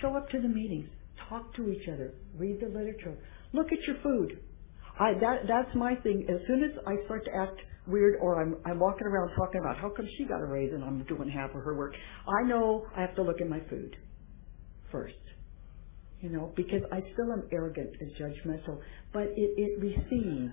Show up to the meetings talk to each other, read the literature, look at your food. I that that's my thing. As soon as I start to act weird or I'm I'm walking around talking about how come she got a raise and I'm doing half of her work, I know I have to look at my food first. You know, because I still am arrogant and judgmental, but it, it recedes.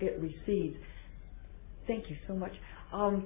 It recedes. Thank you so much. Um,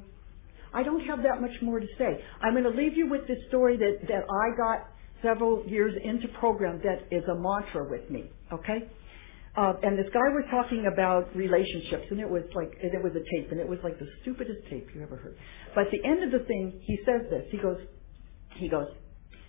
I don't have that much more to say. I'm going to leave you with this story that, that I got several years into program that is a mantra with me. Okay? Uh, and this guy was talking about relationships, and it was like, and it was a tape, and it was like the stupidest tape you ever heard. But at the end of the thing, he says this. He goes, he goes,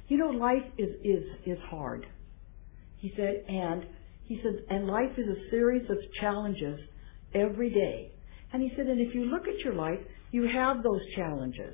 you know, life is is is hard. He said, and he said, and life is a series of challenges every day. And he said, and if you look at your life, you have those challenges.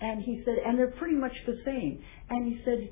And he said, and they're pretty much the same. And he said,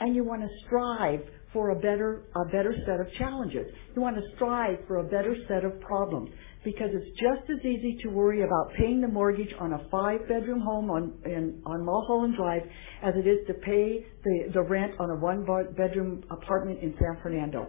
and you want to strive for a better a better set of challenges. You want to strive for a better set of problems because it's just as easy to worry about paying the mortgage on a five bedroom home on in, on Mulholland Drive as it is to pay the, the rent on a one bedroom apartment in San Fernando.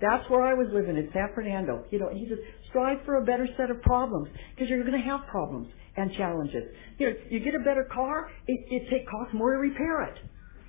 That's where I was living in San Fernando. You know, he says strive for a better set of problems because you're going to have problems and challenges. You know, you get a better car, it, it take costs more to repair it.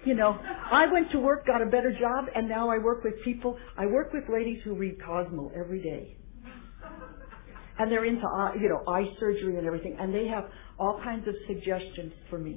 You know, I went to work, got a better job, and now I work with people. I work with ladies who read Cosmo every day. And they're into, uh, you know, eye surgery and everything, and they have all kinds of suggestions for me.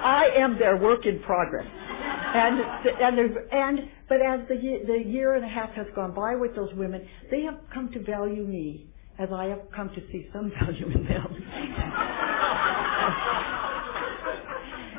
I am their work in progress. And and and but as the the year and a half has gone by with those women, they have come to value me as I have come to see some value in them.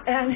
And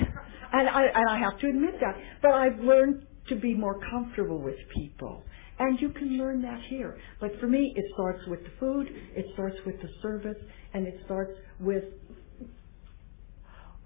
and I and I have to admit that. But I've learned to be more comfortable with people. And you can learn that here. But for me, it starts with the food, it starts with the service, and it starts with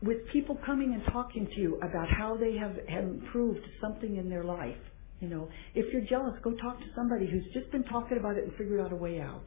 with people coming and talking to you about how they have, have improved something in their life. You know, if you're jealous, go talk to somebody who's just been talking about it and figured out a way out.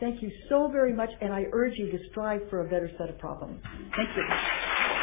Thank you so very much, and I urge you to strive for a better set of problems. Thank you.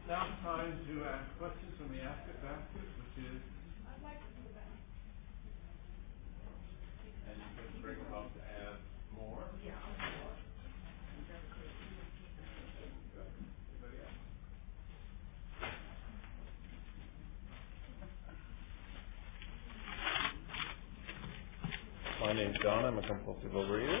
My name's Don. I'm a compulsive overeater.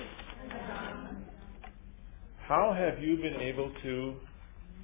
How have you been able to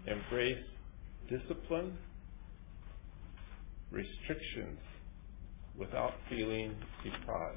embrace discipline, restrictions, without feeling deprived?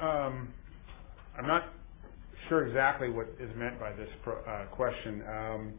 Um, I'm not sure exactly what is meant by this pro, uh, question. Um,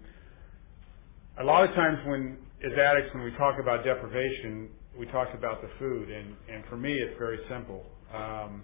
a lot of times when as addicts when we talk about deprivation we talk about the food and and for me it's very simple. Um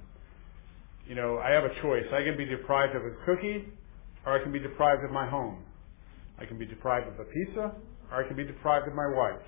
you know i have a choice. I can be deprived of a cookie or i can be deprived of my home. I can be deprived of a pizza or i can be deprived of my wife.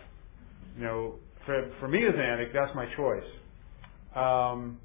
You know for for me as an addict that's my choice. Um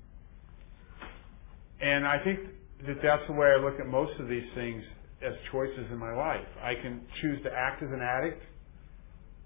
and i think that that's the way i look at most of these things as choices in my life. I can choose to act as an addict,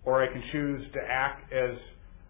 or I can choose to act as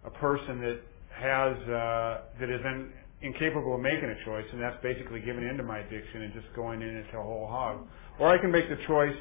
a person that has uh, that is in, incapable of making a choice, and that's basically giving into my addiction and just going in into a whole hog. Or I can make the choice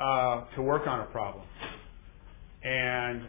uh, to work on a problem. And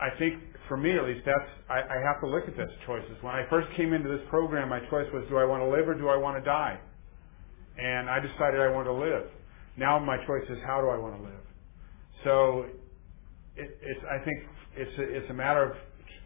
I think for me at least, that's I, I have to look at those choices. When I first came into this program, my choice was: do I want to live or do I want to die? And I decided I wanted to live. Now my choice is: how do I want to live? So it, it's I think it's a, it's a matter of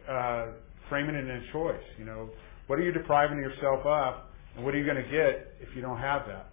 uh, framing it in a choice. You know, what are you depriving yourself of, and what are you going to get if you don't have that?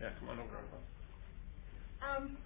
Yeah, come on over. Um,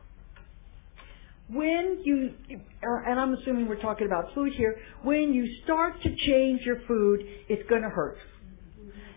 when you, uh, and I'm assuming we're talking about food here, when you start to change your food, it's going to hurt.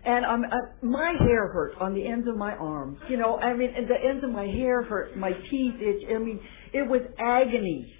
And um, uh, my hair hurt on the ends of my arms. You know, I mean, the ends of my hair hurt, my teeth itch. I mean, it was agony.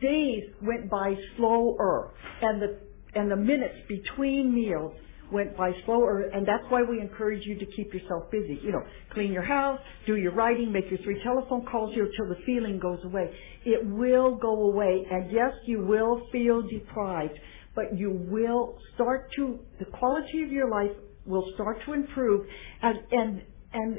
Days went by slower, and the and the minutes between meals went by slower, and that's why we encourage you to keep yourself busy. You know, clean your house, do your writing, make your three telephone calls here until the feeling goes away. It will go away, and yes, you will feel deprived, but you will start to, the quality of your life will start to improve, and, and, and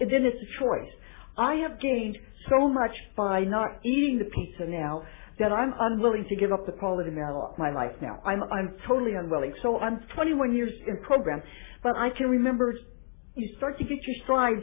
then it's a choice. I have gained so much by not eating the pizza now that I'm unwilling to give up the quality of my, life now. I'm, I'm totally unwilling. So I'm 21 years in program, but I can remember you start to get your stride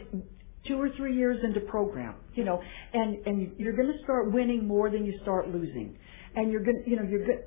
two or three years into program, you know, and, and you're going to start winning more than you start losing. And you're going to, you know, you're going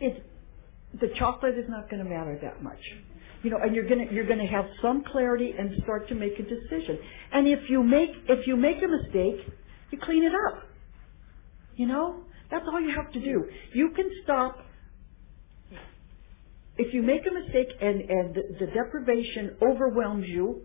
it's, the chocolate is not going to matter that much. You know, and you're to, you're to have some clarity and start to make a decision. And if you make, if you make a mistake, you clean it up. You know? That's all you have to do. You can stop. If you make a mistake and, and the, the deprivation overwhelms you,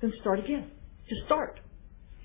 then start again. Just start.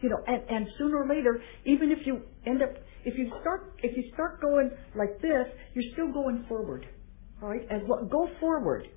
You know, and, and sooner or later, even if you end up, if you start, if you start going like this, you're still going forward. All right? And go forward.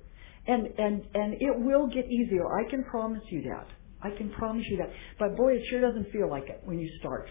And, and, and it will get easier. I can promise you that. I can promise you that. But boy, it sure doesn't feel like it when you start.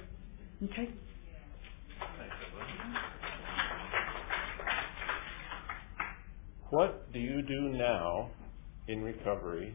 Okay? What do you do now in recovery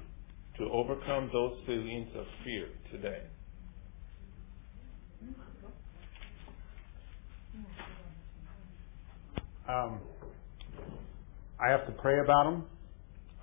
to overcome those feelings of fear today? Um, I have to pray about them,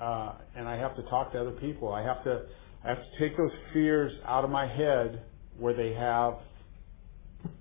uh, and I have to talk to other people. I have to I have to take those fears out of my head where they have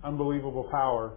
unbelievable power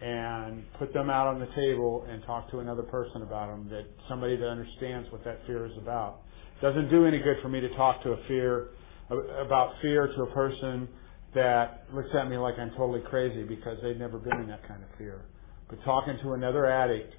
and put them out on the table and talk to another person about them that somebody that understands what that fear is about. Doesn't do any good for me to talk to a fear about fear to a person that looks at me like I'm totally crazy because they've never been in that kind of fear. But talking to another addict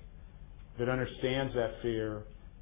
that understands that fear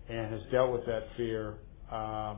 and has dealt with that fear, um,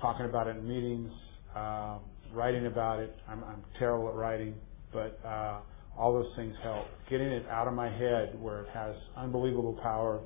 talking about it in meetings, uh, writing about it. I'm, I'm terrible at writing, but uh, all those things help. Getting it out of my head where it has unbelievable power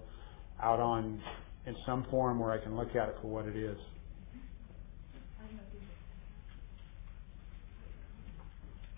out on in some form where I can look at it for what it is.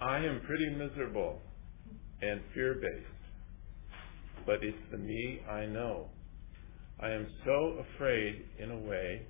I am pretty miserable and fear based, but it's the me I know. I am so afraid in a way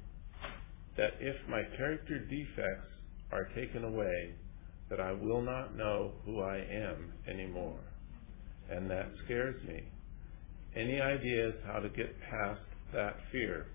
that if my character defects are taken away, that I will not know who I am anymore. And that scares me. Any ideas how to get past that fear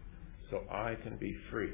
so I can be free?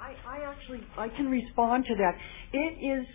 I, I actually I can respond to that. It is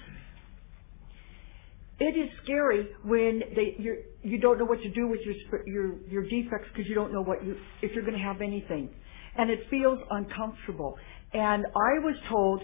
it is scary when they you you don't know what to do with your your your defects because you don't know what you if you're going to have anything, and it feels uncomfortable. And I was told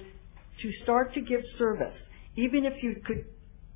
to start to give service, even if you could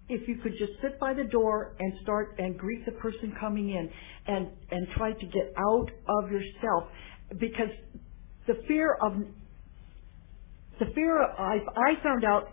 if you could just sit by the door and start and greet the person coming in and and try to get out of yourself because the fear of the fear of, I I found out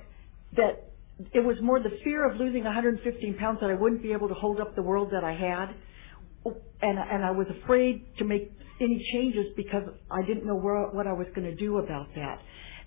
that it was more the fear of losing 115 pounds that I wouldn't be able to hold up the world that I had and and I was afraid to make any changes because I didn't know where, what I was going to do about that.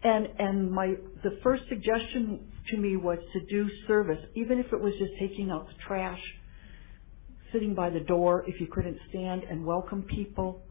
And and my the first suggestion to me was to do service, even if it was just taking out the trash, sitting by the door if you couldn't stand and welcome people,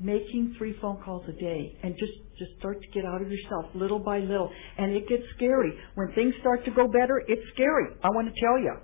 making three phone calls a day and just just start to get out of yourself little by little. And it gets scary. When things start to go better it's scary. I want to tell you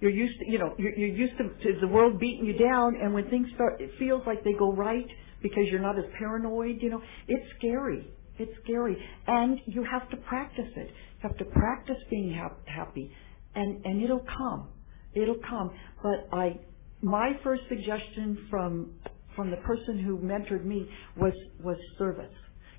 you're used to you know you're, you're used to, to the world beating you down and when things start it feels like they go right because you're not as paranoid you know. It's scary it's scary and you have to practice it you have to practice being ha- happy and and it'll come it'll come but i my first suggestion from from the person who mentored me was was service.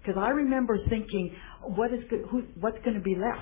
Because I remember thinking, what is go- who, what's going to be left?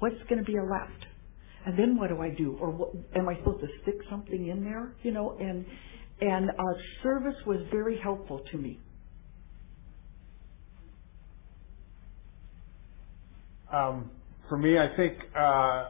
What's going to be left? And then what do I do? Or what, am I supposed to stick something in there? You know, and and uh, service was very helpful to me. Um, for me, I think uh,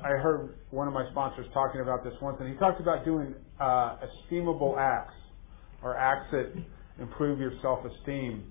I heard one of my sponsors talking about this once, and he talked about doing uh, esteemable acts or acts that improve your self-esteem,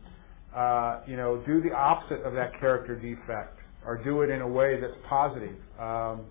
uh, you know, do the opposite of that character defect, or do it in a way that's positive. Um,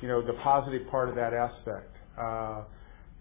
you know, the positive part of that aspect. Uh,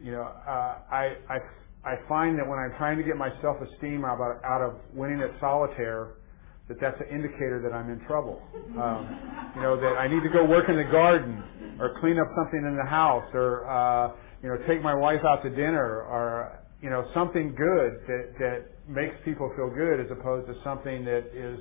you know, uh, I, I I find that when I'm trying to get my self-esteem out of, out of winning at solitaire, that that's an indicator that I'm in trouble. Um, you know, that I need to go work in the garden, or clean up something in the house, or uh, you know, take my wife out to dinner, or you know, something good that, that makes people feel good as opposed to something that is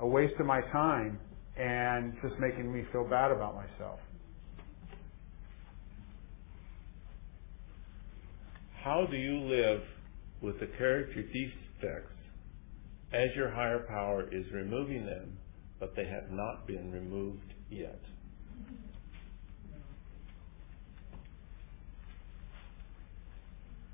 a waste of my time and just making me feel bad about myself. How do you live with the character defects as your higher power is removing them, but they have not been removed yet?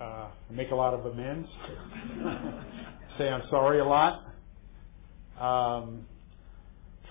uh, make a lot of amends, say I'm sorry a lot, um,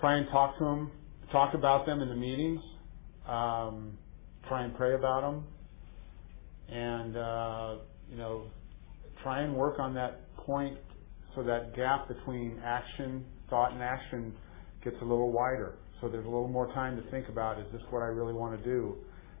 try and talk to them, talk about them in the meetings, um, try and pray about them, and uh, you know, try and work on that point so that gap between action, thought, and action gets a little wider. So there's a little more time to think about: Is this what I really want to do?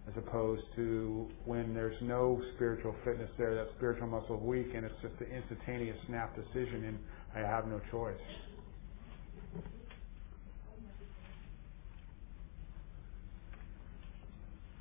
as opposed to when there's no spiritual fitness there, that spiritual muscle is weak and it's just an instantaneous snap decision and I have no choice.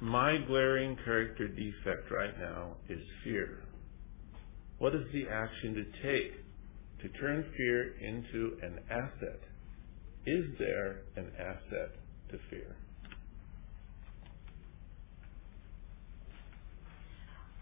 My glaring character defect right now is fear. What is the action to take to turn fear into an asset? Is there an asset to fear?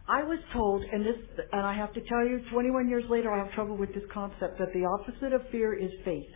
I was told, and this, and I have to tell you, 21 years later, I have trouble with this concept that the opposite of fear is faith.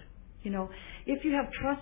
You know, if you have trust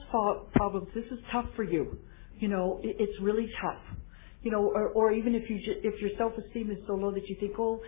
problems, this is tough for you. You know, it's really tough. You know, or, or even if you if your self-esteem is so low that you think, oh,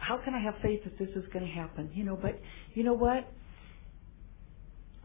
how can I have faith that this is going to happen? You know, but you know what?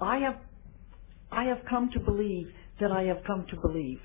I have I have come to believe that I have come to believe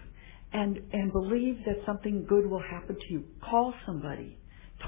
and and believe that something good will happen to you. Call somebody.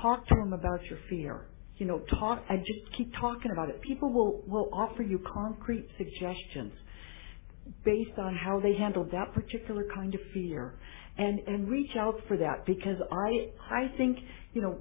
Talk to them about your fear. You know, talk and just keep talking about it. People will will offer you concrete suggestions based on how they handled that particular kind of fear. And and reach out for that because I I think, you know,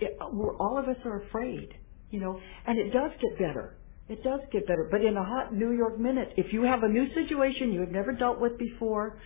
it, all of us are afraid, you know, and it does get better. It does get better. But in a hot New York minute, if you have a new situation you have never dealt with before,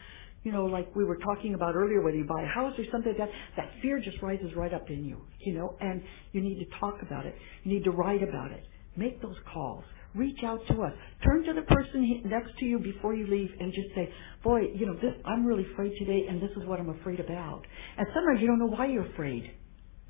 you know, like we were talking about earlier, whether you buy a house or something like that, that fear just rises right up in you, you know, and you need to talk about it. You need to write about it. Make those calls. Reach out to us. Turn to the person next to you before you leave and just say, boy, you know, this, I'm really afraid today and this is what I'm afraid about. And sometimes you don't know why you're afraid.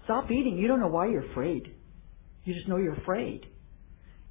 Stop eating. You don't know why you're afraid. You just know you're afraid.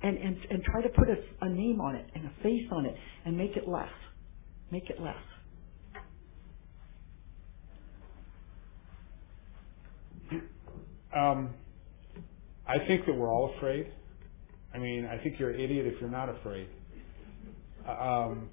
And, and, and try to put a, a name on it and a face on it and make it less. Make it less. Um, I think that we're all afraid. I mean, I think you're an idiot if you're not afraid. Um,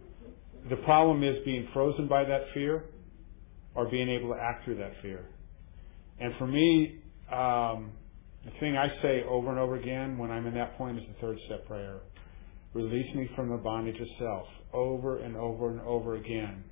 the problem is being frozen by that fear or being able to act through that fear. And for me, um, the thing I say over and over again when I'm in that point is the third step prayer. Release me from the bondage of self over and over and over again.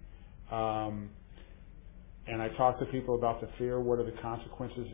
Um, and I talk to people about the fear. What are the consequences?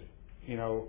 You know,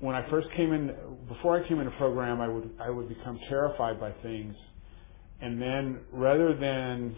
when I first came in, before I came in the program, I would I would become terrified by things, and then rather than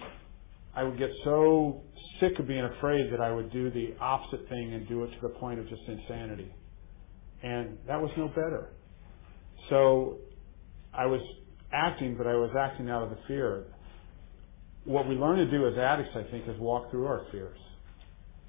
I would get so sick of being afraid that I would do the opposite thing and do it to the point of just insanity, and that was no better. So I was acting, but I was acting out of the fear. What we learn to do as addicts, I think, is walk through our fears,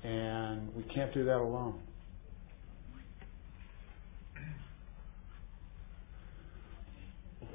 and we can't do that alone.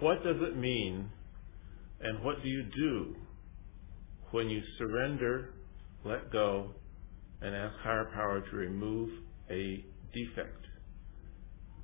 What does it mean and what do you do when you surrender, let go, and ask higher power to remove a defect?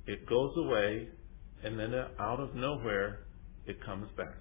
It goes away and then uh, out of nowhere it comes back.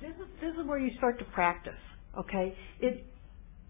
This is, this is where you start to practice, okay? It,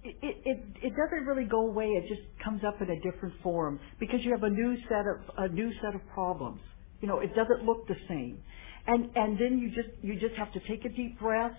it, it, it doesn't really go away. It just comes up in a different form because you have a new set of, a new set of problems. You know, it doesn't look the same. And, and then you just, you just have to take a deep breath,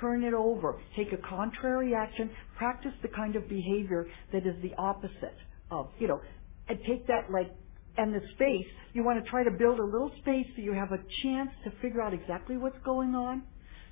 turn it over, take a contrary action, practice the kind of behavior that is the opposite of, you know, and take that like, and the space, you want to try to build a little space so you have a chance to figure out exactly what's going on.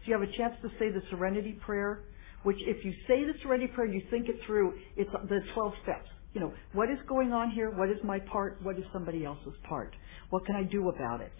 So you have a chance to say the serenity prayer which if you say the serenity prayer, you think it through, it's the 12 steps. You know, what is going on here? What is my part? What is somebody else's part? What can I do about it?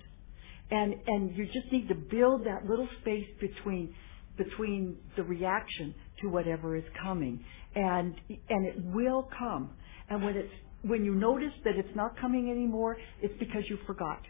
And, and you just need to build that little space between, between the reaction to whatever is coming. And, and it will come. And when it's, when you notice that it's not coming anymore, it's because you forgot.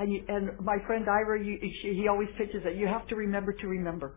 And you, and my friend Ira, you, she, he always pitches it. You have to remember to remember.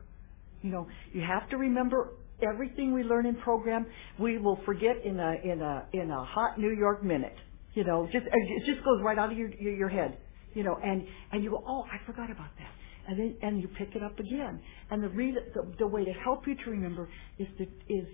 You know, you have to remember everything we learn in program. We will forget in a in a in a hot New York minute. You know, just it just goes right out of your your, head. You know, and and you go, oh, I forgot about that, and then and you pick it up again. And the, re- the the way to help you to remember is to is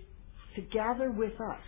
to gather with us.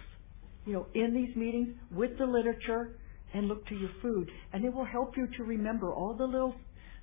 You know, in these meetings with the literature and look to your food, and it will help you to remember all the little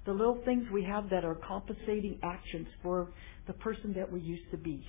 the little things we have that are compensating actions for the person that we used to be.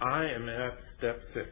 I am at step six.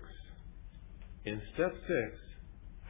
In step six,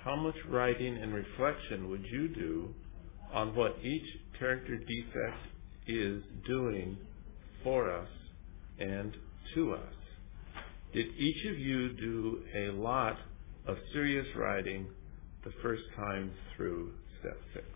how much writing and reflection would you do on what each character defect is doing for us and to us? Did each of you do a lot of serious writing the first time through step six.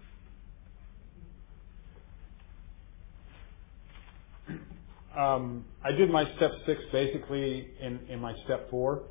Um, I did my step six basically in, in my step four.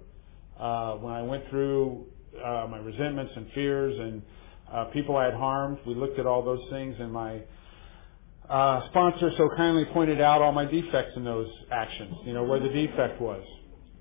Uh, when I went through uh, my resentments and fears and uh, people I had harmed, we looked at all those things, and my uh, sponsor so kindly pointed out all my defects in those actions. You know where the defect was,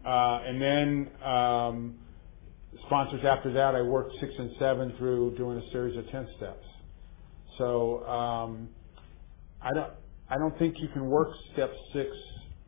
uh, and then um, sponsors after that, I worked six and seven through doing a series of 10 steps. So, um, I don't, I don't think you can work step six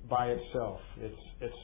by itself. It's, it's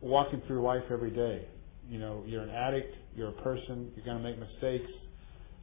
walking through life every day. You know, you're an addict, you're a person, you're to make mistakes,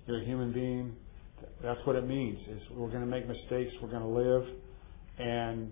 you're a human being. That's what it means, is we're to make mistakes, we're to live, and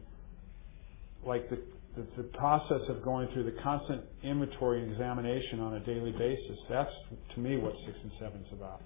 like the the, the process of going through the constant inventory and examination on a daily basis, that's to me what six and seven is about.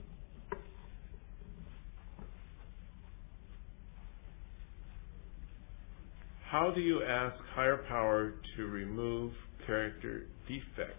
How do you ask higher power to remove character defects?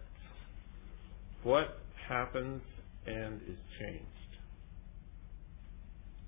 What happens and is changed?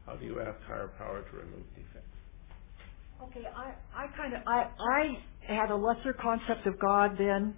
How do you ask higher power to remove defects? Okay, I, I kind of, I, I had a lesser concept of God then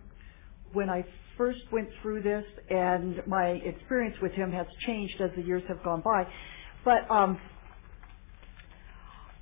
when I first went through this, and my experience with Him has changed as the years have gone by. But um,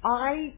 I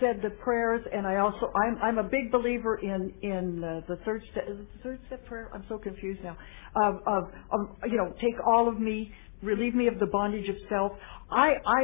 said the prayers, and I also I'm I'm a big believer in in uh, the third step. Is it the third step prayer? I'm so confused now. Of, of of you know, take all of me, relieve me of the bondage of self. I I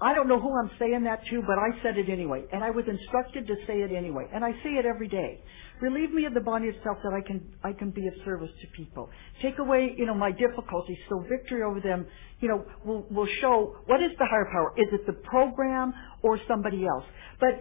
I don't know who I'm saying that to, but I said it anyway. And I was instructed to say it anyway. And I say it every day. Relieve me of the body of self that I can I can be of service to people. Take away, you know, my difficulties so victory over them, you know, will will show what is the higher power? Is it the program or somebody else? But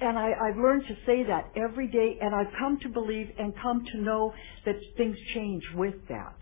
and I, I've learned to say that every day, and I've come to believe and come to know that things change with that.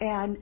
And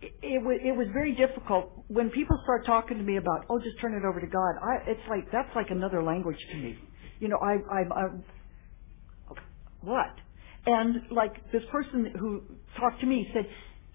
it, it, was, it was very difficult when people start talking to me about, oh, just turn it over to God. I, it's like that's like another language to me. You know, I, I, I what? And like this person who talked to me said,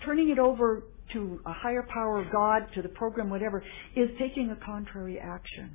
turning it over to a higher power, God, to the program, whatever, is taking a contrary action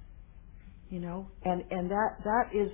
you know, and and that that is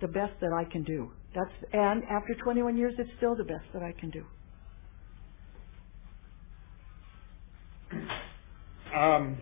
the best that I can do. That's and after 21 years, it's still the best that I can do. Um,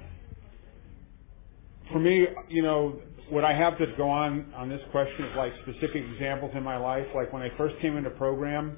for me, you know, what I have to go on on this question is like specific examples in my life. Like when I first came into program,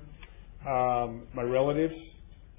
um, my relatives,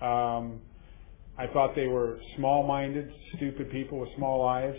um, I thought they were small-minded, stupid people with small lives.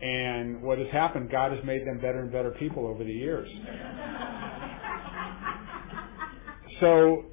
And what has happened, God has made them better and better people over the years. so,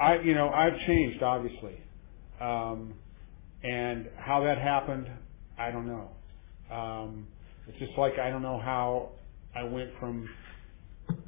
I, you know, I've changed, obviously. Um, and how that happened, I don't know. Um, it's just like I don't know how I went from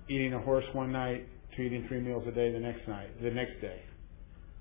eating a horse one night to eating three meals a day the next night, the next day.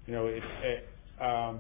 You know, it, it um,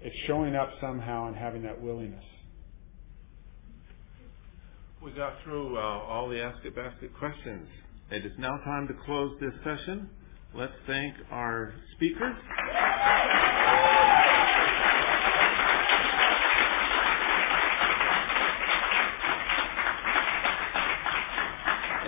it's showing up somehow and having that willingness. We got through uh, all the Ask It Basket questions. It is now time to close this session. Let's thank our speakers.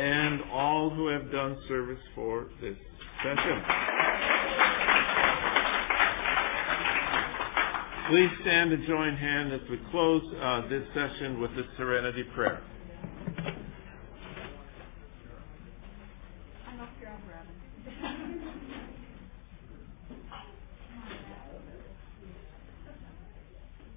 And all who have done service for this session. Please stand and join hands as we close uh, this session with the Serenity Prayer.